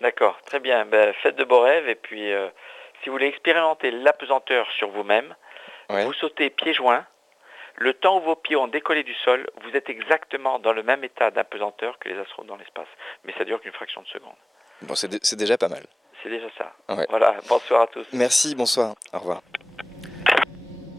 D'accord, très bien. Ben, faites de beaux rêves et puis euh, si vous voulez expérimenter l'apesanteur sur vous-même, Ouais. vous sautez pieds joints. Le temps où vos pieds ont décollé du sol, vous êtes exactement dans le même état d'apesanteur que les astronautes dans l'espace. Mais ça dure qu'une fraction de seconde. Bon, c'est dé- c'est déjà pas mal. C'est déjà ça. Ouais. Voilà, bonsoir à tous. Merci, bonsoir, au revoir.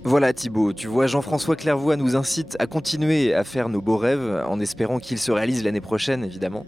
Voilà Thibaut, tu vois, Jean-François Clairvoy nous incite à continuer à faire nos beaux rêves en espérant qu'ils se réalisent l'année prochaine, évidemment.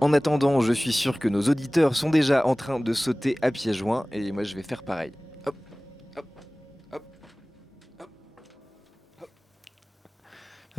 En attendant, je suis sûr que nos auditeurs sont déjà en train de sauter à pieds joints et moi je vais faire pareil.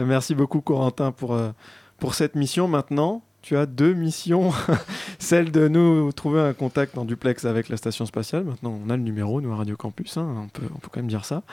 Merci beaucoup Corentin pour, euh, pour cette mission. Maintenant, tu as deux missions. Celle de nous trouver un contact en duplex avec la station spatiale. Maintenant, on a le numéro, nous, à Radio Campus. hein, on, peut, quand même dire ça.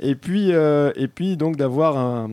Et puis, euh, et puis donc d'avoir un...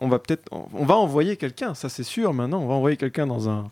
On va peut-être... On va envoyer quelqu'un, ça c'est sûr maintenant. On va envoyer quelqu'un dans un...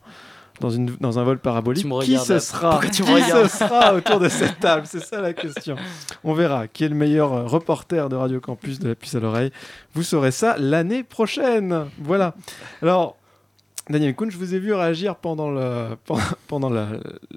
Dans, une, dans un vol parabolique, qui ce sera tu Qui ce sera autour de cette table? C'est ça la question. On verra qui est le meilleur euh, reporter de Radio Campus de la puce à l'oreille. Vous saurez ça l'année prochaine. Voilà. Alors, Daniel Kuhn, je vous ai vu réagir pendant le. Pendant, pendant le,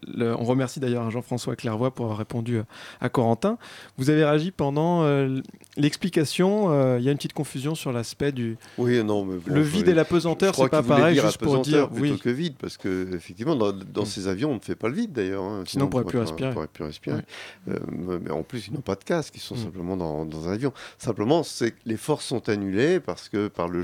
le- On remercie d'ailleurs Jean-François Clairvoy pour avoir répondu euh, à Corentin. Vous avez réagi pendant euh, l'explication. euh, Il y a une petite confusion sur l'aspect du. Oui, non, mais bon, le je- vide et la pesanteur, c'est pas pareil, juste pour dire. plutôt Oui. que vide, parce que effectivement, dans, dans Mm. ces avions, on ne fait pas le vide d'ailleurs. hein, Sinon, on pourrait plus respirer. on pourrait plus respirer. Ouais. Euh, mais en plus, ils n'ont pas de casque, ils sont Mm. simplement dans, dans un avion. Simplement, c'est les forces sont annulées parce que par le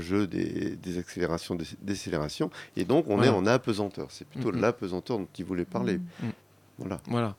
jeu des, des accélérations, des décélérations, et donc on est en apesanteur. C'est plutôt Mm, mm. l'apesanteur dont il voulait parler. Voilà.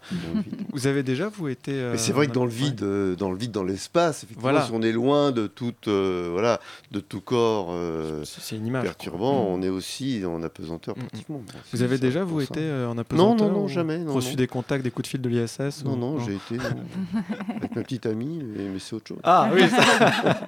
Vous avez déjà, vous, été. euh, Mais c'est vrai que dans le ouais. vide, euh, dans le vide, dans l'espace, effectivement, Voilà. si on est loin de toute, euh, voilà, de tout corps euh, une image. perturbant, Mm. on est aussi en apesanteur Mm, mm. pratiquement. Bon, Vous avez déjà, vous, été euh, en Non, apesanteur non, non, jamais. non, reçu non. des contacts, des coups de fil de l'ISS Non, ou- non, j'ai été euh, avec ma petite amie, mais, mais c'est autre chose. Ah oui, ça-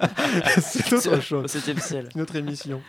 c'est autre Au chose. Une autre émission.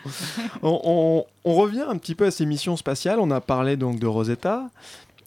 On, on- on revient un petit peu à ces missions spatiales. On a parlé donc de Rosetta.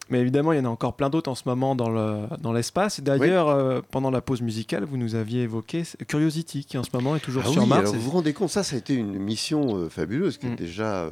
Mais évidemment, il y en a encore plein d'autres en ce moment dans le- dans l'espace. Et D'ailleurs, euh, pendant la pause musicale, vous nous aviez évoqué Curiosity, qui en ce moment est toujours Ah sur oui, Mars. alors vous vous rendez compte, ça, ça a été une mission euh, fabuleuse qui est Mm. déjà.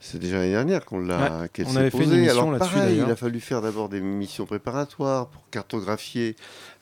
C'est déjà l'année dernière qu'on l'a, qu'elle on s'est posée. Alors pareil, il a fallu faire d'abord des missions préparatoires pour cartographier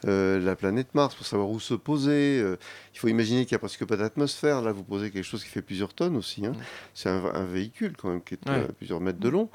euh, la planète Mars, pour savoir où se poser. euh, il faut imaginer qu'il n'y a presque pas d'atmosphère. Là, vous posez quelque chose qui fait plusieurs tonnes aussi. hein. C'est un, un véhicule quand même qui est Ouais. euh, plusieurs mètres de long.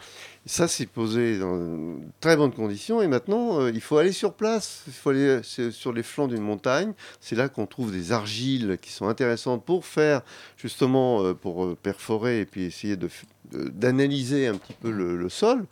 Ça, c'est posé dans de très bonnes conditions. Et maintenant, euh, il faut aller sur place. Il faut aller sur les flancs d'une montagne. C'est là qu'on trouve des argiles qui sont intéressantes pour faire justement pour perforer et puis essayer de- d'analyser un petit peu le, le sol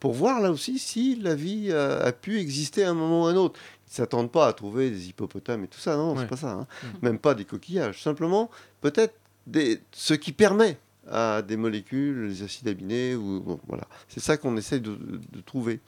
pour voir là aussi si la vie a, a pu exister à un moment ou à un autre. Ils ne s'attendent pas à trouver des hippopotames et tout ça, non, Ouais. c'est pas ça. hein. Mhm. Même pas des coquillages. Simplement, peut-être des, ce qui permet à des molécules, les acides aminés, ou bon, voilà. C'est ça qu'on essaye de, de trouver.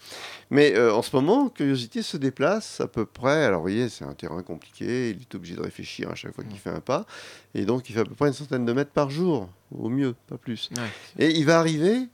Mais euh, en ce moment, Curiosity se déplace à peu près. Alors, vous voyez, c'est un terrain compliqué. Il est obligé de réfléchir à chaque fois qu'il fait un pas, et donc il fait à peu près une centaine de mètres par jour, au mieux, pas plus. Ouais. Et il va arriver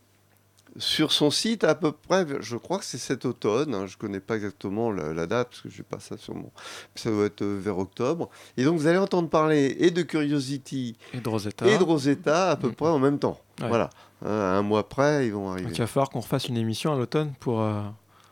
sur son site à peu près, je crois que c'est cet automne, hein, je ne connais pas exactement la, la date, parce que je n'ai pas ça sur mon... Ça doit être euh, vers octobre. Et donc vous allez entendre parler et de Curiosity Et de Rosetta. et de Rosetta à peu Mm. près en même temps. Ouais. Voilà. Hein, un mois près, ils vont arriver. Donc il va falloir qu'on refasse une émission à l'automne pour, euh,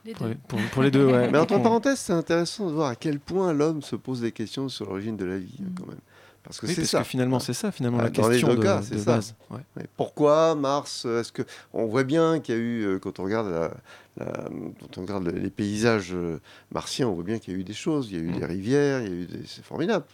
Les pour, deux. les, pour- pour les deux. Ouais, Mais entre parenthèses, c'est intéressant de voir à quel point l'homme se pose des questions sur l'origine de la vie, Mm. quand même. Parce que Oui, c'est ça. que finalement, c'est ça, finalement, Ah, la question de, cas, de base. Ouais. Pourquoi Mars Est-ce que on voit bien qu'il y a eu, euh, quand on regarde la- la- quand on regarde les paysages euh, martiens, on voit bien qu'il y a eu des choses. Il y a eu Mm. des rivières, il y a eu des... c'est formidable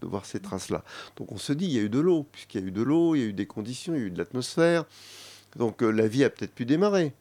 de voir ces traces-là. Donc on se dit, il y a eu de l'eau, puisqu'il y a eu de l'eau, il y a eu des conditions, il y a eu de l'atmosphère. Donc euh, la vie a peut-être pu démarrer.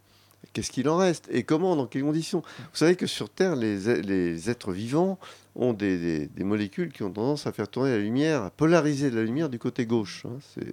Qu'est-ce qu'il en reste Et comment Dans quelles conditions? Vous savez que sur Terre, les, les êtres vivants ont des, des- des molécules qui ont tendance à faire tourner la lumière, à polariser la lumière du côté gauche. hein. C'est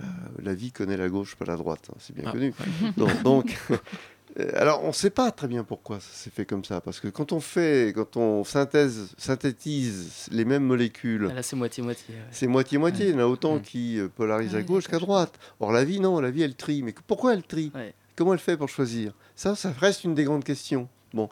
la, la vie connaît la gauche, pas la droite. hein, C'est bien Ah, connu. Donc, donc, euh, alors on ne sait pas très bien pourquoi ça s'est fait comme ça, parce que quand on fait, quand on synthèse, synthétise les mêmes molécules. Ah, Là, c'est moitié-moitié. ouais. C'est moitié-moitié. Il y en a autant qui euh, polarisent à Ouais, gauche qu'à droite. Or, la vie, non. La vie, elle trie. Mais pourquoi elle trie? Comment elle fait pour choisir? Ça, ça reste une des grandes questions. Bon.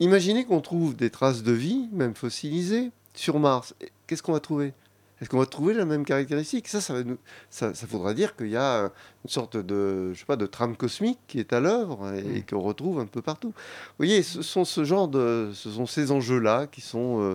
Imaginez qu'on trouve des traces de vie, même fossilisées, sur Mars. Qu'est-ce qu'on va trouver? Est-ce qu'on va trouver la même caractéristique? Ça, ça, va nous- ça, ça voudra dire qu'il y a une sorte de, je sais pas, de trame cosmique qui est à l'œuvre et, et qu'on retrouve un peu partout. Vous voyez, ce sont ce genre de, ce sont ces enjeux-là qui sont euh,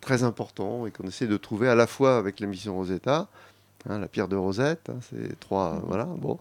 très importants et qu'on essaie de trouver à la fois avec la mission Rosetta, hein, la pierre de Rosette, hein, c'est trois, voilà, bon,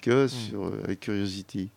que sur, euh, avec Curiosity.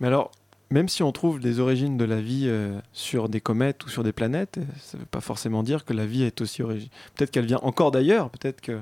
Mais alors, même si on trouve des origines de la vie euh, sur des comètes ou sur des planètes, euh, ça ne veut pas forcément dire que la vie est aussi origine. Peut-être qu'elle vient encore d'ailleurs, peut-être que.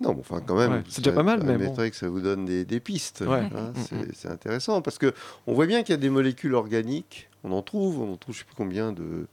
Non, bon, enfin, quand même, Ouais, c'est déjà pas mal, mais bon. que ça vous donne des, des pistes. Ouais. hein, Mm, c'est mm. c'est intéressant parce que on voit bien qu'il y a des molécules organiques. On en trouve, on en trouve je sais plus combien de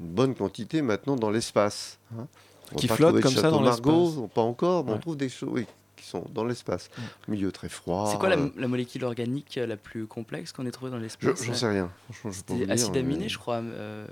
une bonne quantité maintenant dans l'espace. hein. Qui flottent comme ça dans l'espace. Pas encore, mais on trouve des choses oui, sont dans l'espace. Milieu très froid. C'est quoi la, euh, la molécule organique euh, la plus complexe qu'on ait trouvée dans je- l'espace J'en sais rien. Franchement, je peux dire, acide mais- aminé, je crois. euh,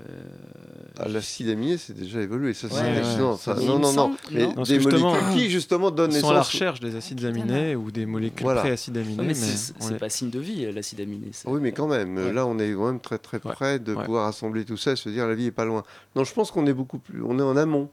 Ah, L'acide aminé, c'est déjà évolué. Ça, c'est Ouais, ouais, non, ça, non, non, Mais non. Des molécules qui, justement, donnent sont à la recherche des acides aminés ou des molécules Voilà. pré-acides aminés. mais mais c'est c'est pas signe de vie, euh, l'acide aminé. c'est- Oui, mais quand même, Ouais. là, on est quand même très très Ouais. près de Ouais. pouvoir assembler tout ça et se dire la vie est pas loin. Non, je pense qu'on est beaucoup plus, on est en amont.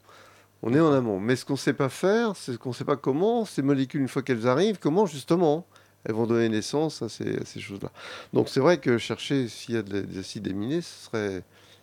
On est en amont. Mais ce qu'on ne sait pas faire, c'est qu'on ne sait pas comment ces molécules, une fois qu'elles arrivent, comment justement elles vont donner naissance à ces, choses-là. Donc c'est vrai que chercher s'il y a des acides aminés, ce serait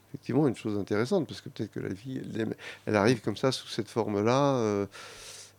effectivement une chose intéressante, parce que peut-être que la vie, elle, arrive comme ça, sous cette forme-là, euh,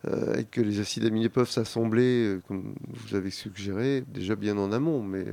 euh, et que les acides aminés peuvent s'assembler, euh, comme vous avez suggéré, déjà bien en amont. Mais,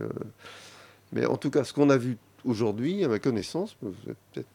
mais en tout cas, ce qu'on a vu aujourd'hui, à ma connaissance, peut-être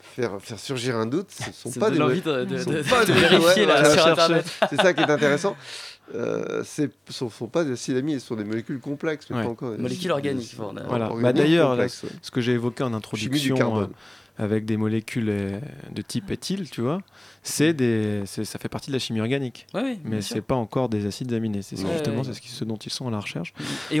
faire, faire surgir un doute, ce ne sont pas de des l'envie de, de- ce sont de- pas de des- vérifier ouais, sur. Internet. C'est ça qui est intéressant. Euh, ce ne sont, sont pas des acides aminés, ce sont des molécules complexes, mais Ouais. pas encore des Molécules organiques, des- voilà. Voilà. organiques Bah, d'ailleurs. Ce que j'ai évoqué en Chimie du introduction carbone. euh, avec des molécules euh, de type éthyle, tu vois, c'est des, c'est- ça fait partie de la chimie organique. Ouais, oui, Mais c'est pas encore des acides aminés. C'est Ouais, justement ouais. c'est ce, dont ils sont à la recherche. Et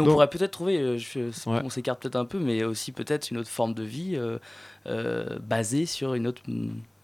on Donc- pourrait peut-être trouver, euh, je- Ouais. on s'écarte peut-être un peu, mais aussi peut-être une autre forme de vie euh, euh, basée sur une autre,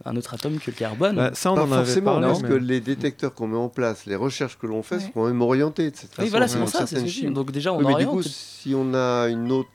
un autre atome que le carbone. Bah, ça, on Pas en avait forcément, parlé. parce mais- que les détecteurs qu'on met en place, les recherches que l'on fait, Ouais. sont quand même orientées de cette façon. oui, voilà, c'est pour ça, c'est. Donc déjà, on Oui, mais du coup, si on a une autre.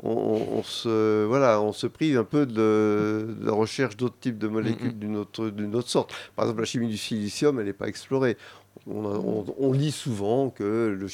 On, se, voilà, on se prive un peu de, de la recherche d'autres types de molécules d'une autre, d'une autre sorte. Par exemple, la chimie du silicium, elle n'est pas explorée. On, a- on- on lit souvent que le,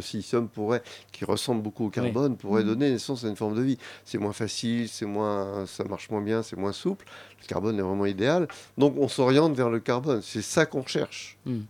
silicium pourrait, qui ressemble beaucoup au carbone, pourrait Mhm. donner naissance à une forme de vie. C'est moins facile, c'est moins, ça marche moins bien, c'est moins souple. Le carbone est vraiment idéal. Donc on s'oriente vers le carbone. C'est ça qu'on cherche. Hmm.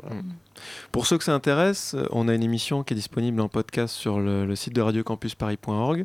Pour ceux que ça intéresse, euh, on a une émission qui est disponible en podcast sur le, le site de radiocampusparis.org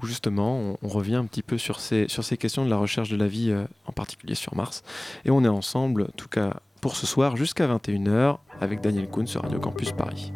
où justement on, revient un petit peu sur ces, sur ces questions de la recherche de la vie, euh, en particulier sur Mars. Et on est ensemble, en tout cas pour ce soir, jusqu'à 21h avec Daniel Kuhn sur Radio Campus Paris.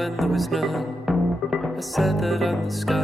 When there was none. I said that I'm the sky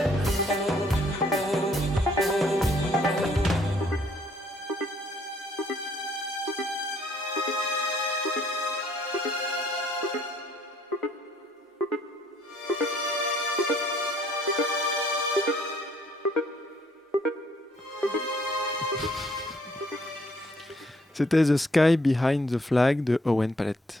C'était The Sky Behind the Flag de Owen Palette.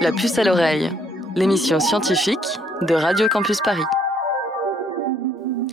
La puce à l'oreille, l'émission scientifique de Radio Campus Paris.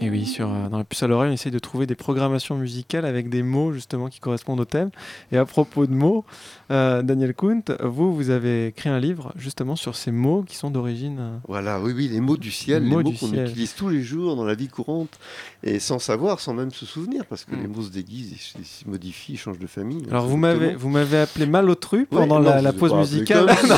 Et oui, sur, euh, dans la puce à l'oreille, on essaye de trouver des programmations musicales avec des mots justement qui correspondent au thème. Et à propos de mots, euh, Daniel Kunt, vous, vous avez écrit un livre justement sur ces mots qui sont d'origine. euh, Voilà, oui, oui, les mots du ciel, Les mots mots, qu'on utilise tous les jours dans la vie courante, et sans savoir, sans même se souvenir, parce que Mm. les mots se déguisent, ils, se modifient, ils changent de famille. Alors vous m'avez vous m'avez appelé malotru Oui, pendant non, la, pause musicale. comme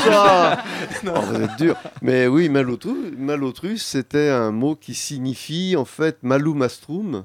ça. Oh, vous êtes dur. Mais oui, malotru, malotrus, c'était un mot qui signifie en fait malum astrum,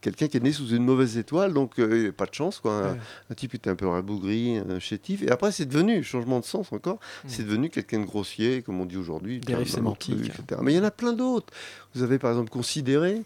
quelqu'un qui est né sous une mauvaise étoile, donc euh, pas de chance quoi. Un, Ouais. un type qui était un peu rabougri, un chétif. Et après, c'est devenu changement de sens encore. Mm. C'est devenu quelqu'un de grossier, comme on dit aujourd'hui. Dérive sémantique. etc. Mais il y en a plein d'autres. Vous avez par exemple considéré.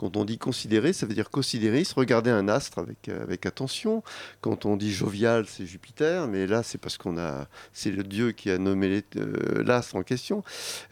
Quand on dit considérer, ça veut dire considérer, se regarder un astre avec, euh, avec attention. Quand on dit jovial, c'est Jupiter, mais là, c'est parce qu'on a, c'est le dieu qui a nommé euh, l'astre en question.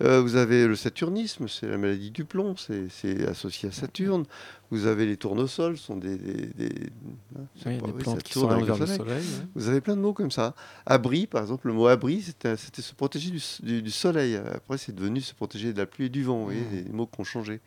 Euh, vous avez le saturnisme, c'est la maladie du plomb, c'est associé à Saturne. Vous avez les tournesols, sont des, des, des- hein, c'est Oui, pas- des oui, plantes qui sont vers le soleil. soleil. ouais. Vous avez plein de mots comme ça. Abri, par exemple, le mot abri, c'était se protéger du, du- du soleil. Après, c'est devenu se protéger de la pluie et du vent. Vous voyez, Mm. les mots qui ont changé.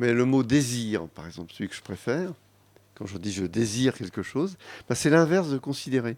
Mais le mot désir, par exemple, celui que je préfère, quand je dis je désire quelque chose, bah, c'est l'inverse de considérer.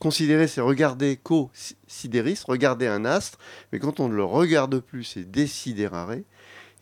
Considérer, c'est regarder co-sidéris, regarder un astre, mais quand on ne le regarde plus, c'est désidérare.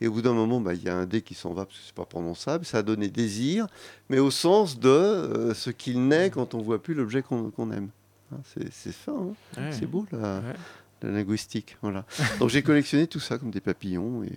Et au bout d'un moment, bah, il y a un dé qui s'en va parce que c'est pas prononçable. Ça a donné désir, mais au sens de euh, ce qu'il naît quand on voit plus l'objet qu'on aime. Hein, c'est ça, hein. Ouais. c'est beau la, Ouais. la linguistique. Voilà. Donc j'ai collectionné tout ça comme des papillons et,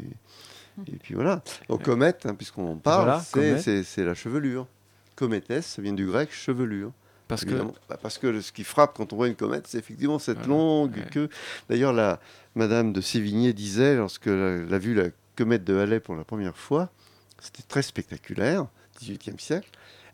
et puis voilà. Donc comète, hein, puisqu'on en parle, Voilà, c'est- la chevelure. Cométès, ça vient du grec chevelure. Parce que. Bah, parce que ce qui frappe quand on voit une comète, c'est effectivement cette Voilà, longue ouais. queue. D'ailleurs, la Madame de Sévigné disait, lorsqu'elle a, a vu la comète de Halley pour la première fois, c'était très spectaculaire, 18e siècle,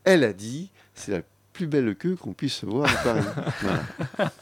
elle a dit, c'est la plus belle queue qu'on puisse voir à Paris. Voilà.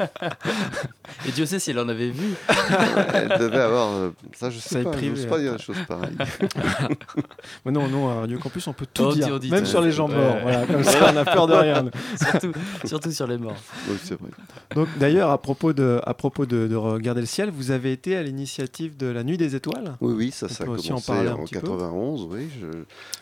Et Dieu sait si elle en avait vu. Elle devait avoir... euh, ça, je sais Ça pas, privé, j'ose pas dire des choses pareilles. Mais non, non, à Radio Campus, on peut tout Oh, dire, dis- on dit même sur les gens Ouais. morts. Voilà, comme ça, on n'a peur de rien. surtout, surtout sur les morts. Oui, c'est vrai. Donc, d'ailleurs, à propos, de, à propos de, de regarder le ciel, vous avez été à l'initiative de la Nuit des Étoiles? Oui, oui, ça, On ça a en commencé en peu. 91, oui. je-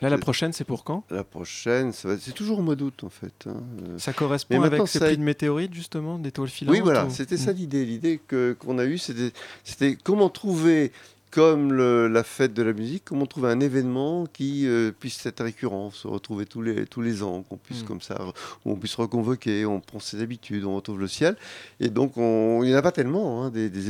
Là, la prochaine, c'est pour quand? La prochaine, va- c'est toujours au mois d'août, en fait. hein. Euh, Ça correspond avec ces pluies de météorites, justement, d'étoiles filantes Oui, voilà, ou- c'était ça l'idée. L'idée que- qu'on a eue, c'était comment trouver, comme le- la fête de la musique, comment trouver un événement qui euh, puisse être récurrent, se retrouver tous les, tous les ans, qu'on puisse Mm. comme ça, où on puisse reconvoquer, on prend ses habitudes, on retrouve le ciel. Et donc, on- il n'y en a pas tellement, hein, des, des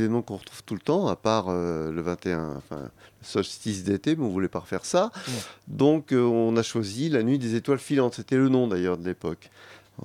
événements qu'on retrouve tout le temps, à part euh, le 21, enfin, solstice d'été, mais on voulait pas refaire ça. Donc, euh, on a choisi la nuit des étoiles filantes. C'était le nom d'ailleurs de l'époque.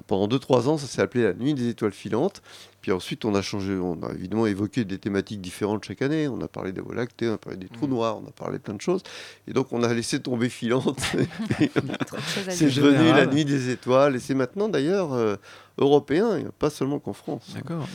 Pendant 2-3 ans, ça s'est appelé la nuit des étoiles filantes. Puis ensuite, on a changé, on a évidemment évoqué des thématiques différentes chaque année. On a parlé des voies lactées, on a parlé des trous noirs, on a parlé de plein de choses. Et donc, on a laissé tomber filante. C'est devenu la nuit des étoiles. Et c'est maintenant d'ailleurs euh, européen, pas seulement qu'en France. D'accord.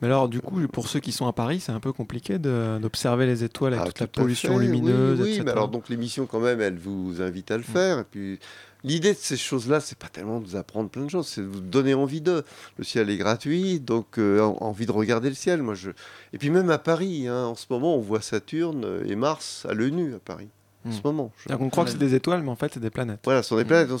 Mais alors, du coup, pour ceux qui sont à Paris, c'est un peu compliqué d'observer les étoiles avec Ah, toute la tout pollution fait, lumineuse, Oui, etc. mais alors donc l'émission quand même, elle vous invite à le faire. Et puis l'idée de ces choses-là, c'est pas tellement de vous apprendre plein de choses, c'est de vous donner envie de. Le ciel est gratuit, donc euh, en- envie de regarder le ciel. Moi, je. Et puis même à Paris, hein, en ce moment, on voit Saturne et Mars à l'œil nu à Paris. En Hmm. ce moment. je- on croit que c'est des étoiles, mais en fait, c'est des planètes. Voilà, ce sont des planètes, donc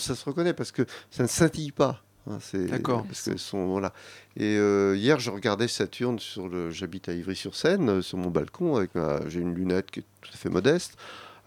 ça se reconnaît parce que ça ne scintille pas. hein, D'accord. Parce que sont, voilà. Et euh, hier, je regardais Saturne sur le. J'habite à Ivry-sur-Seine, euh, sur mon balcon, avec ma- j'ai une lunette qui est tout à fait modeste,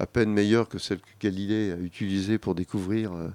à peine meilleure que celle que Galilée a utilisée pour découvrir euh,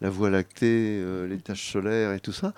la Voie lactée, euh, les taches solaires et tout ça.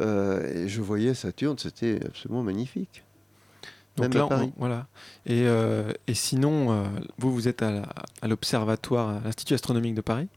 Euh, et je voyais Saturne, c'était absolument magnifique. Donc Même à là, on- voilà. Et, et sinon, vous, vous êtes à l'observatoire, à l'Institut astronomique de Paris?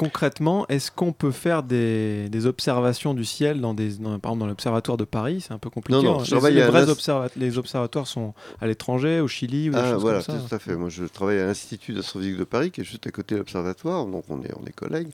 Concrètement, est-ce qu'on peut faire des, des observations du ciel dans des, dans- par exemple dans l'observatoire de Paris? C'est un peu compliqué. Non, non, hein. je les, vrais l'Inst- observa- les observatoires sont à l'étranger, au Chili ou des Ah choses voilà, comme ça. tout à fait. Moi, je travaille à l'Institut d'astrophysique de Paris, qui est juste à côté de l'observatoire, donc on est, on est collègues.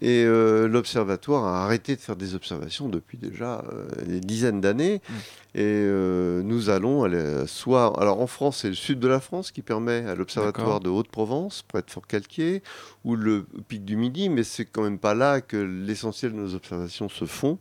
Et euh, l'observatoire a arrêté de faire des observations depuis déjà euh, des dizaines d'années. Mm. Et euh, nous allons aller, soit. Alors en France, c'est le sud de la France qui permet à l'observatoire de Haute-Provence, près de Fort-Calquier, ou le pic du Midi, mais c'est quand même pas là que l'essentiel de nos observations se font.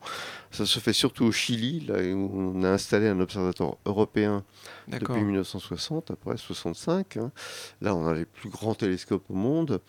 Ça se fait surtout au Chili, là où on a installé un observatoire européen depuis 1960, après 65. hein. Là, on a les plus grands télescopes au monde.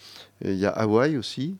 Et il y a Hawaï aussi,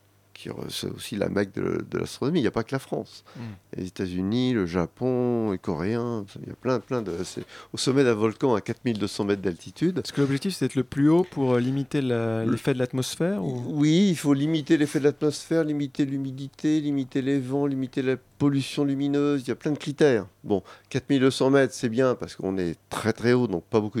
qui c'est aussi la mecque de, de l'astronomie. Il n'y a pas que la France. Mm. Les États-Unis, le Japon, les Coréens, il y a plein, plein de. C'est au sommet d'un volcan à 4200 mètres d'altitude. Est-ce que l'objectif c'est d'être le plus haut pour euh, limiter l'effet de l'atmosphère ou... Oui, il faut limiter l'effet de l'atmosphère, limiter l'humidité, limiter les vents, limiter la pollution lumineuse. Il y a plein de critères. Bon, 4200 mètres, c'est bien parce qu'on est très très haut, donc pas beaucoup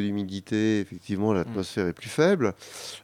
d'humidité. Effectivement, l'atmosphère est plus faible.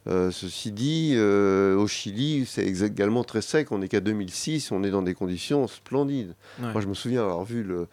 Euh, ceci dit, euh, au Chili, c'est exa- également très sec. On n'est qu'à 2006, on est dans des conditions splendides. Ouais. Moi, je me souviens avoir vu le,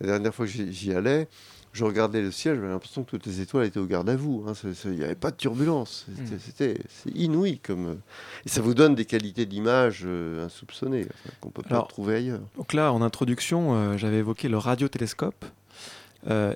la dernière fois que j'y allais. Je regardais le ciel, j'avais l'impression que toutes les étoiles étaient au garde à vous. hein. Il n'y avait pas de turbulence. C'était- Mm. C'est inouï. Comme, euh, et ça vous donne des qualités d'image euh, insoupçonnées, enfin, qu'on ne peut pas Alors, trouver ailleurs. Donc là, en introduction, euh, j'avais évoqué le radiotélescope. Euh,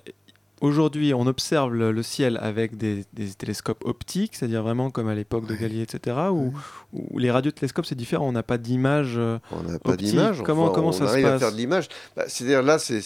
Aujourd'hui, on observe le, le ciel avec des, des télescopes optiques, c'est-à-dire vraiment comme à l'époque de Galilée, etc. Ou les radiotélescopes, c'est différent, on n'a pas d'image. euh, On n'a pas d'image. Comment, enfin, comment on ça se arrive à passe faire de l'image. Bah, C'est-à-dire là, c'est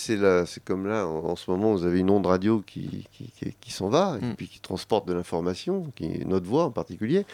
comme là, en, en ce moment, vous avez une onde radio qui, qui, qui- qui s'en va, Mm. et puis qui transporte de l'information, qui est notre voix en particulier.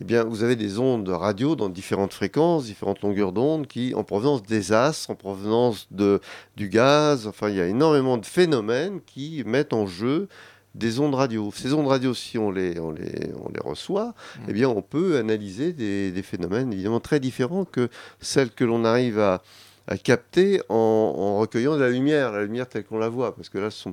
Eh bien, vous avez des ondes radio dans différentes fréquences, différentes longueurs d'onde, qui, en provenance des astres, en provenance de, du gaz, enfin, il y a énormément de phénomènes qui mettent en jeu des ondes radio. Ces ondes radio, si on les, on les, on les reçoit, eh bien, on peut analyser des, des phénomènes évidemment très différents que celles que l'on arrive à, à capter en, en recueillant de la lumière, la lumière telle qu'on la voit, parce que là, ce ne sont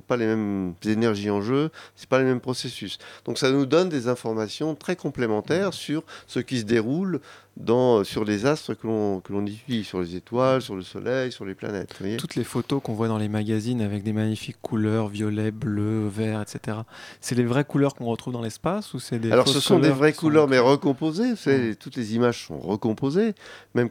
pas les mêmes énergies en jeu, ce pas les mêmes processus. Donc, ça nous donne des informations très complémentaires sur ce qui se déroule dans, sur les astres que l'on utilise, sur les étoiles, sur le Soleil, sur les planètes. vous voyez Toutes les photos qu'on voit dans les magazines avec des magnifiques couleurs, violet, bleu, vert, etc. C'est les vraies couleurs qu'on retrouve dans l'espace ou c'est des Alors, ce sont des vraies couleurs, mais recomposées. Savez, toutes les images sont recomposées. Même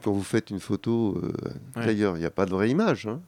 quand vous faites une photo, euh, Ouais. d'ailleurs, il n'y a pas de vraie image. hein.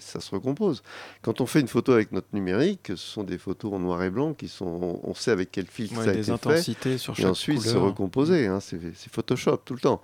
Ça se recompose. Quand on fait une photo avec notre numérique, ce sont des photos en noir et blanc qui sont. On sait avec quel filtre Ouais, ça a des été fait. intensités sur Et chaque ensuite, c'est couleur. recomposé. hein. C'est c'est Photoshop tout le temps.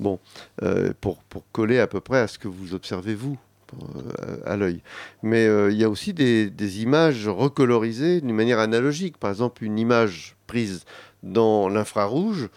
Bon, euh, pour, pour coller à peu près à ce que vous observez vous. pour, euh, à l'œil. Mais euh, il y a aussi des, des images recolorisées d'une manière analogique. Par exemple, une image prise dans l'infrarouge,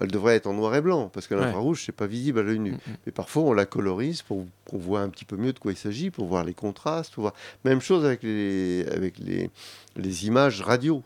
elle devrait être en noir et blanc, parce que Ouais. l'infrarouge, c'est pas visible à l'œil nu. Mais parfois, on la colorise pour qu'on voit un petit peu mieux de quoi il s'agit, pour voir les contrastes. Pour voir... Même chose avec les, avec les, les images radio.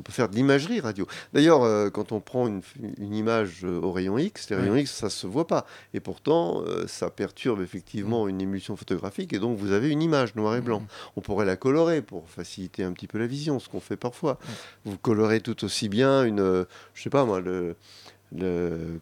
On peut faire de l'imagerie radio. D'ailleurs, euh, quand on prend une, une image euh, au rayon X, les rayons. X, ça se voit pas. Et pourtant, euh, ça perturbe effectivement une émulsion photographique, et donc vous avez une image noir et blanc. On pourrait la colorer pour faciliter un petit peu la vision, ce qu'on fait parfois. Vous colorez tout aussi bien une, je sais pas moi, le, le-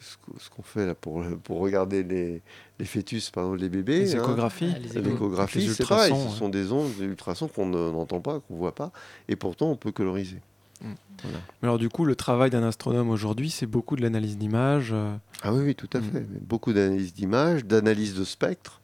ce qu- ce qu'on fait là pour, pour regarder les, les fœtus, par exemple les bébés. Les hein. échographies. Ah, les. L'échographie, Les c'est pareil. ultrasons, Ce sont des ondes, des ultrasons qu'on ne- n'entend pas, qu'on voit pas, et pourtant on peut coloriser. Mm. Voilà. Mais alors du coup, le travail d'un astronome aujourd'hui, c'est beaucoup de l'analyse d'images. euh, Ah oui, oui, tout à fait. Mais Beaucoup d'analyse d'images, d'analyse de spectres,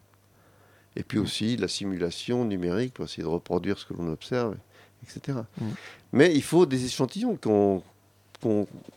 et puis aussi de la simulation numérique pour essayer de reproduire ce que l'on observe, etc. Mm. Mais il faut des échantillons qu'on...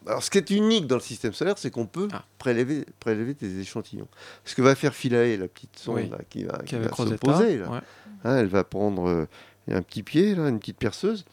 Alors, ce qui est unique dans le système solaire, c'est qu'on peut prélever, prélever des échantillons. Ce que va faire Philae, la petite sonde Oui. là, qui va, qui va se poser, là. ouais. Hein, elle va prendre euh, un petit pied, là, une petite perceuse,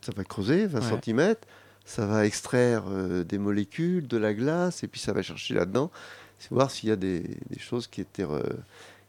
ça va creuser 20 Ouais. cm, ça va extraire euh, des molécules, de la glace, et puis ça va chercher là-dedans, voir s'il y a des, des choses qui étaient, euh,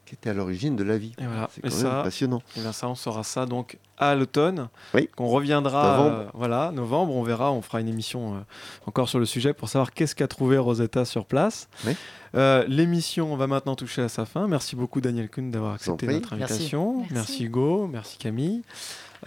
qui étaient à l'origine de la vie. Et voilà. C'est Et quand même ça, passionnant. Et bien ça, on saura ça donc à l'automne. Oui. Qu'on reviendra. Novembre. euh, voilà, novembre. On verra. On fera une émission euh, encore sur le sujet pour savoir qu'est-ce qu'a trouvé Rosetta sur place. Oui. Euh, L'émission va maintenant toucher à sa fin. Merci beaucoup Daniel Kuhn d'avoir accepté notre Merci. invitation. Merci. Hugo. Merci Camille.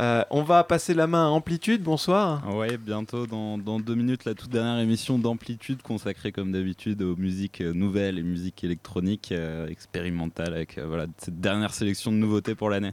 Euh, on va passer la main à Amplitude. Bonsoir. Ouais, bientôt dans, dans deux minutes, la toute dernière émission d'Amplitude consacrée comme d'habitude aux musiques euh, nouvelles et musiques électroniques euh, expérimentales avec euh, voilà, cette dernière sélection de nouveautés pour l'année.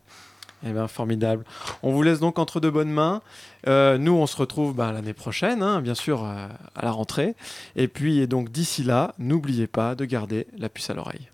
Eh bien, formidable. On vous laisse donc entre de bonnes mains. Euh, nous, on se retrouve bah, l'année prochaine, hein, bien sûr, euh, à la rentrée. Et puis, et donc d'ici là, n'oubliez pas de garder la puce à l'oreille.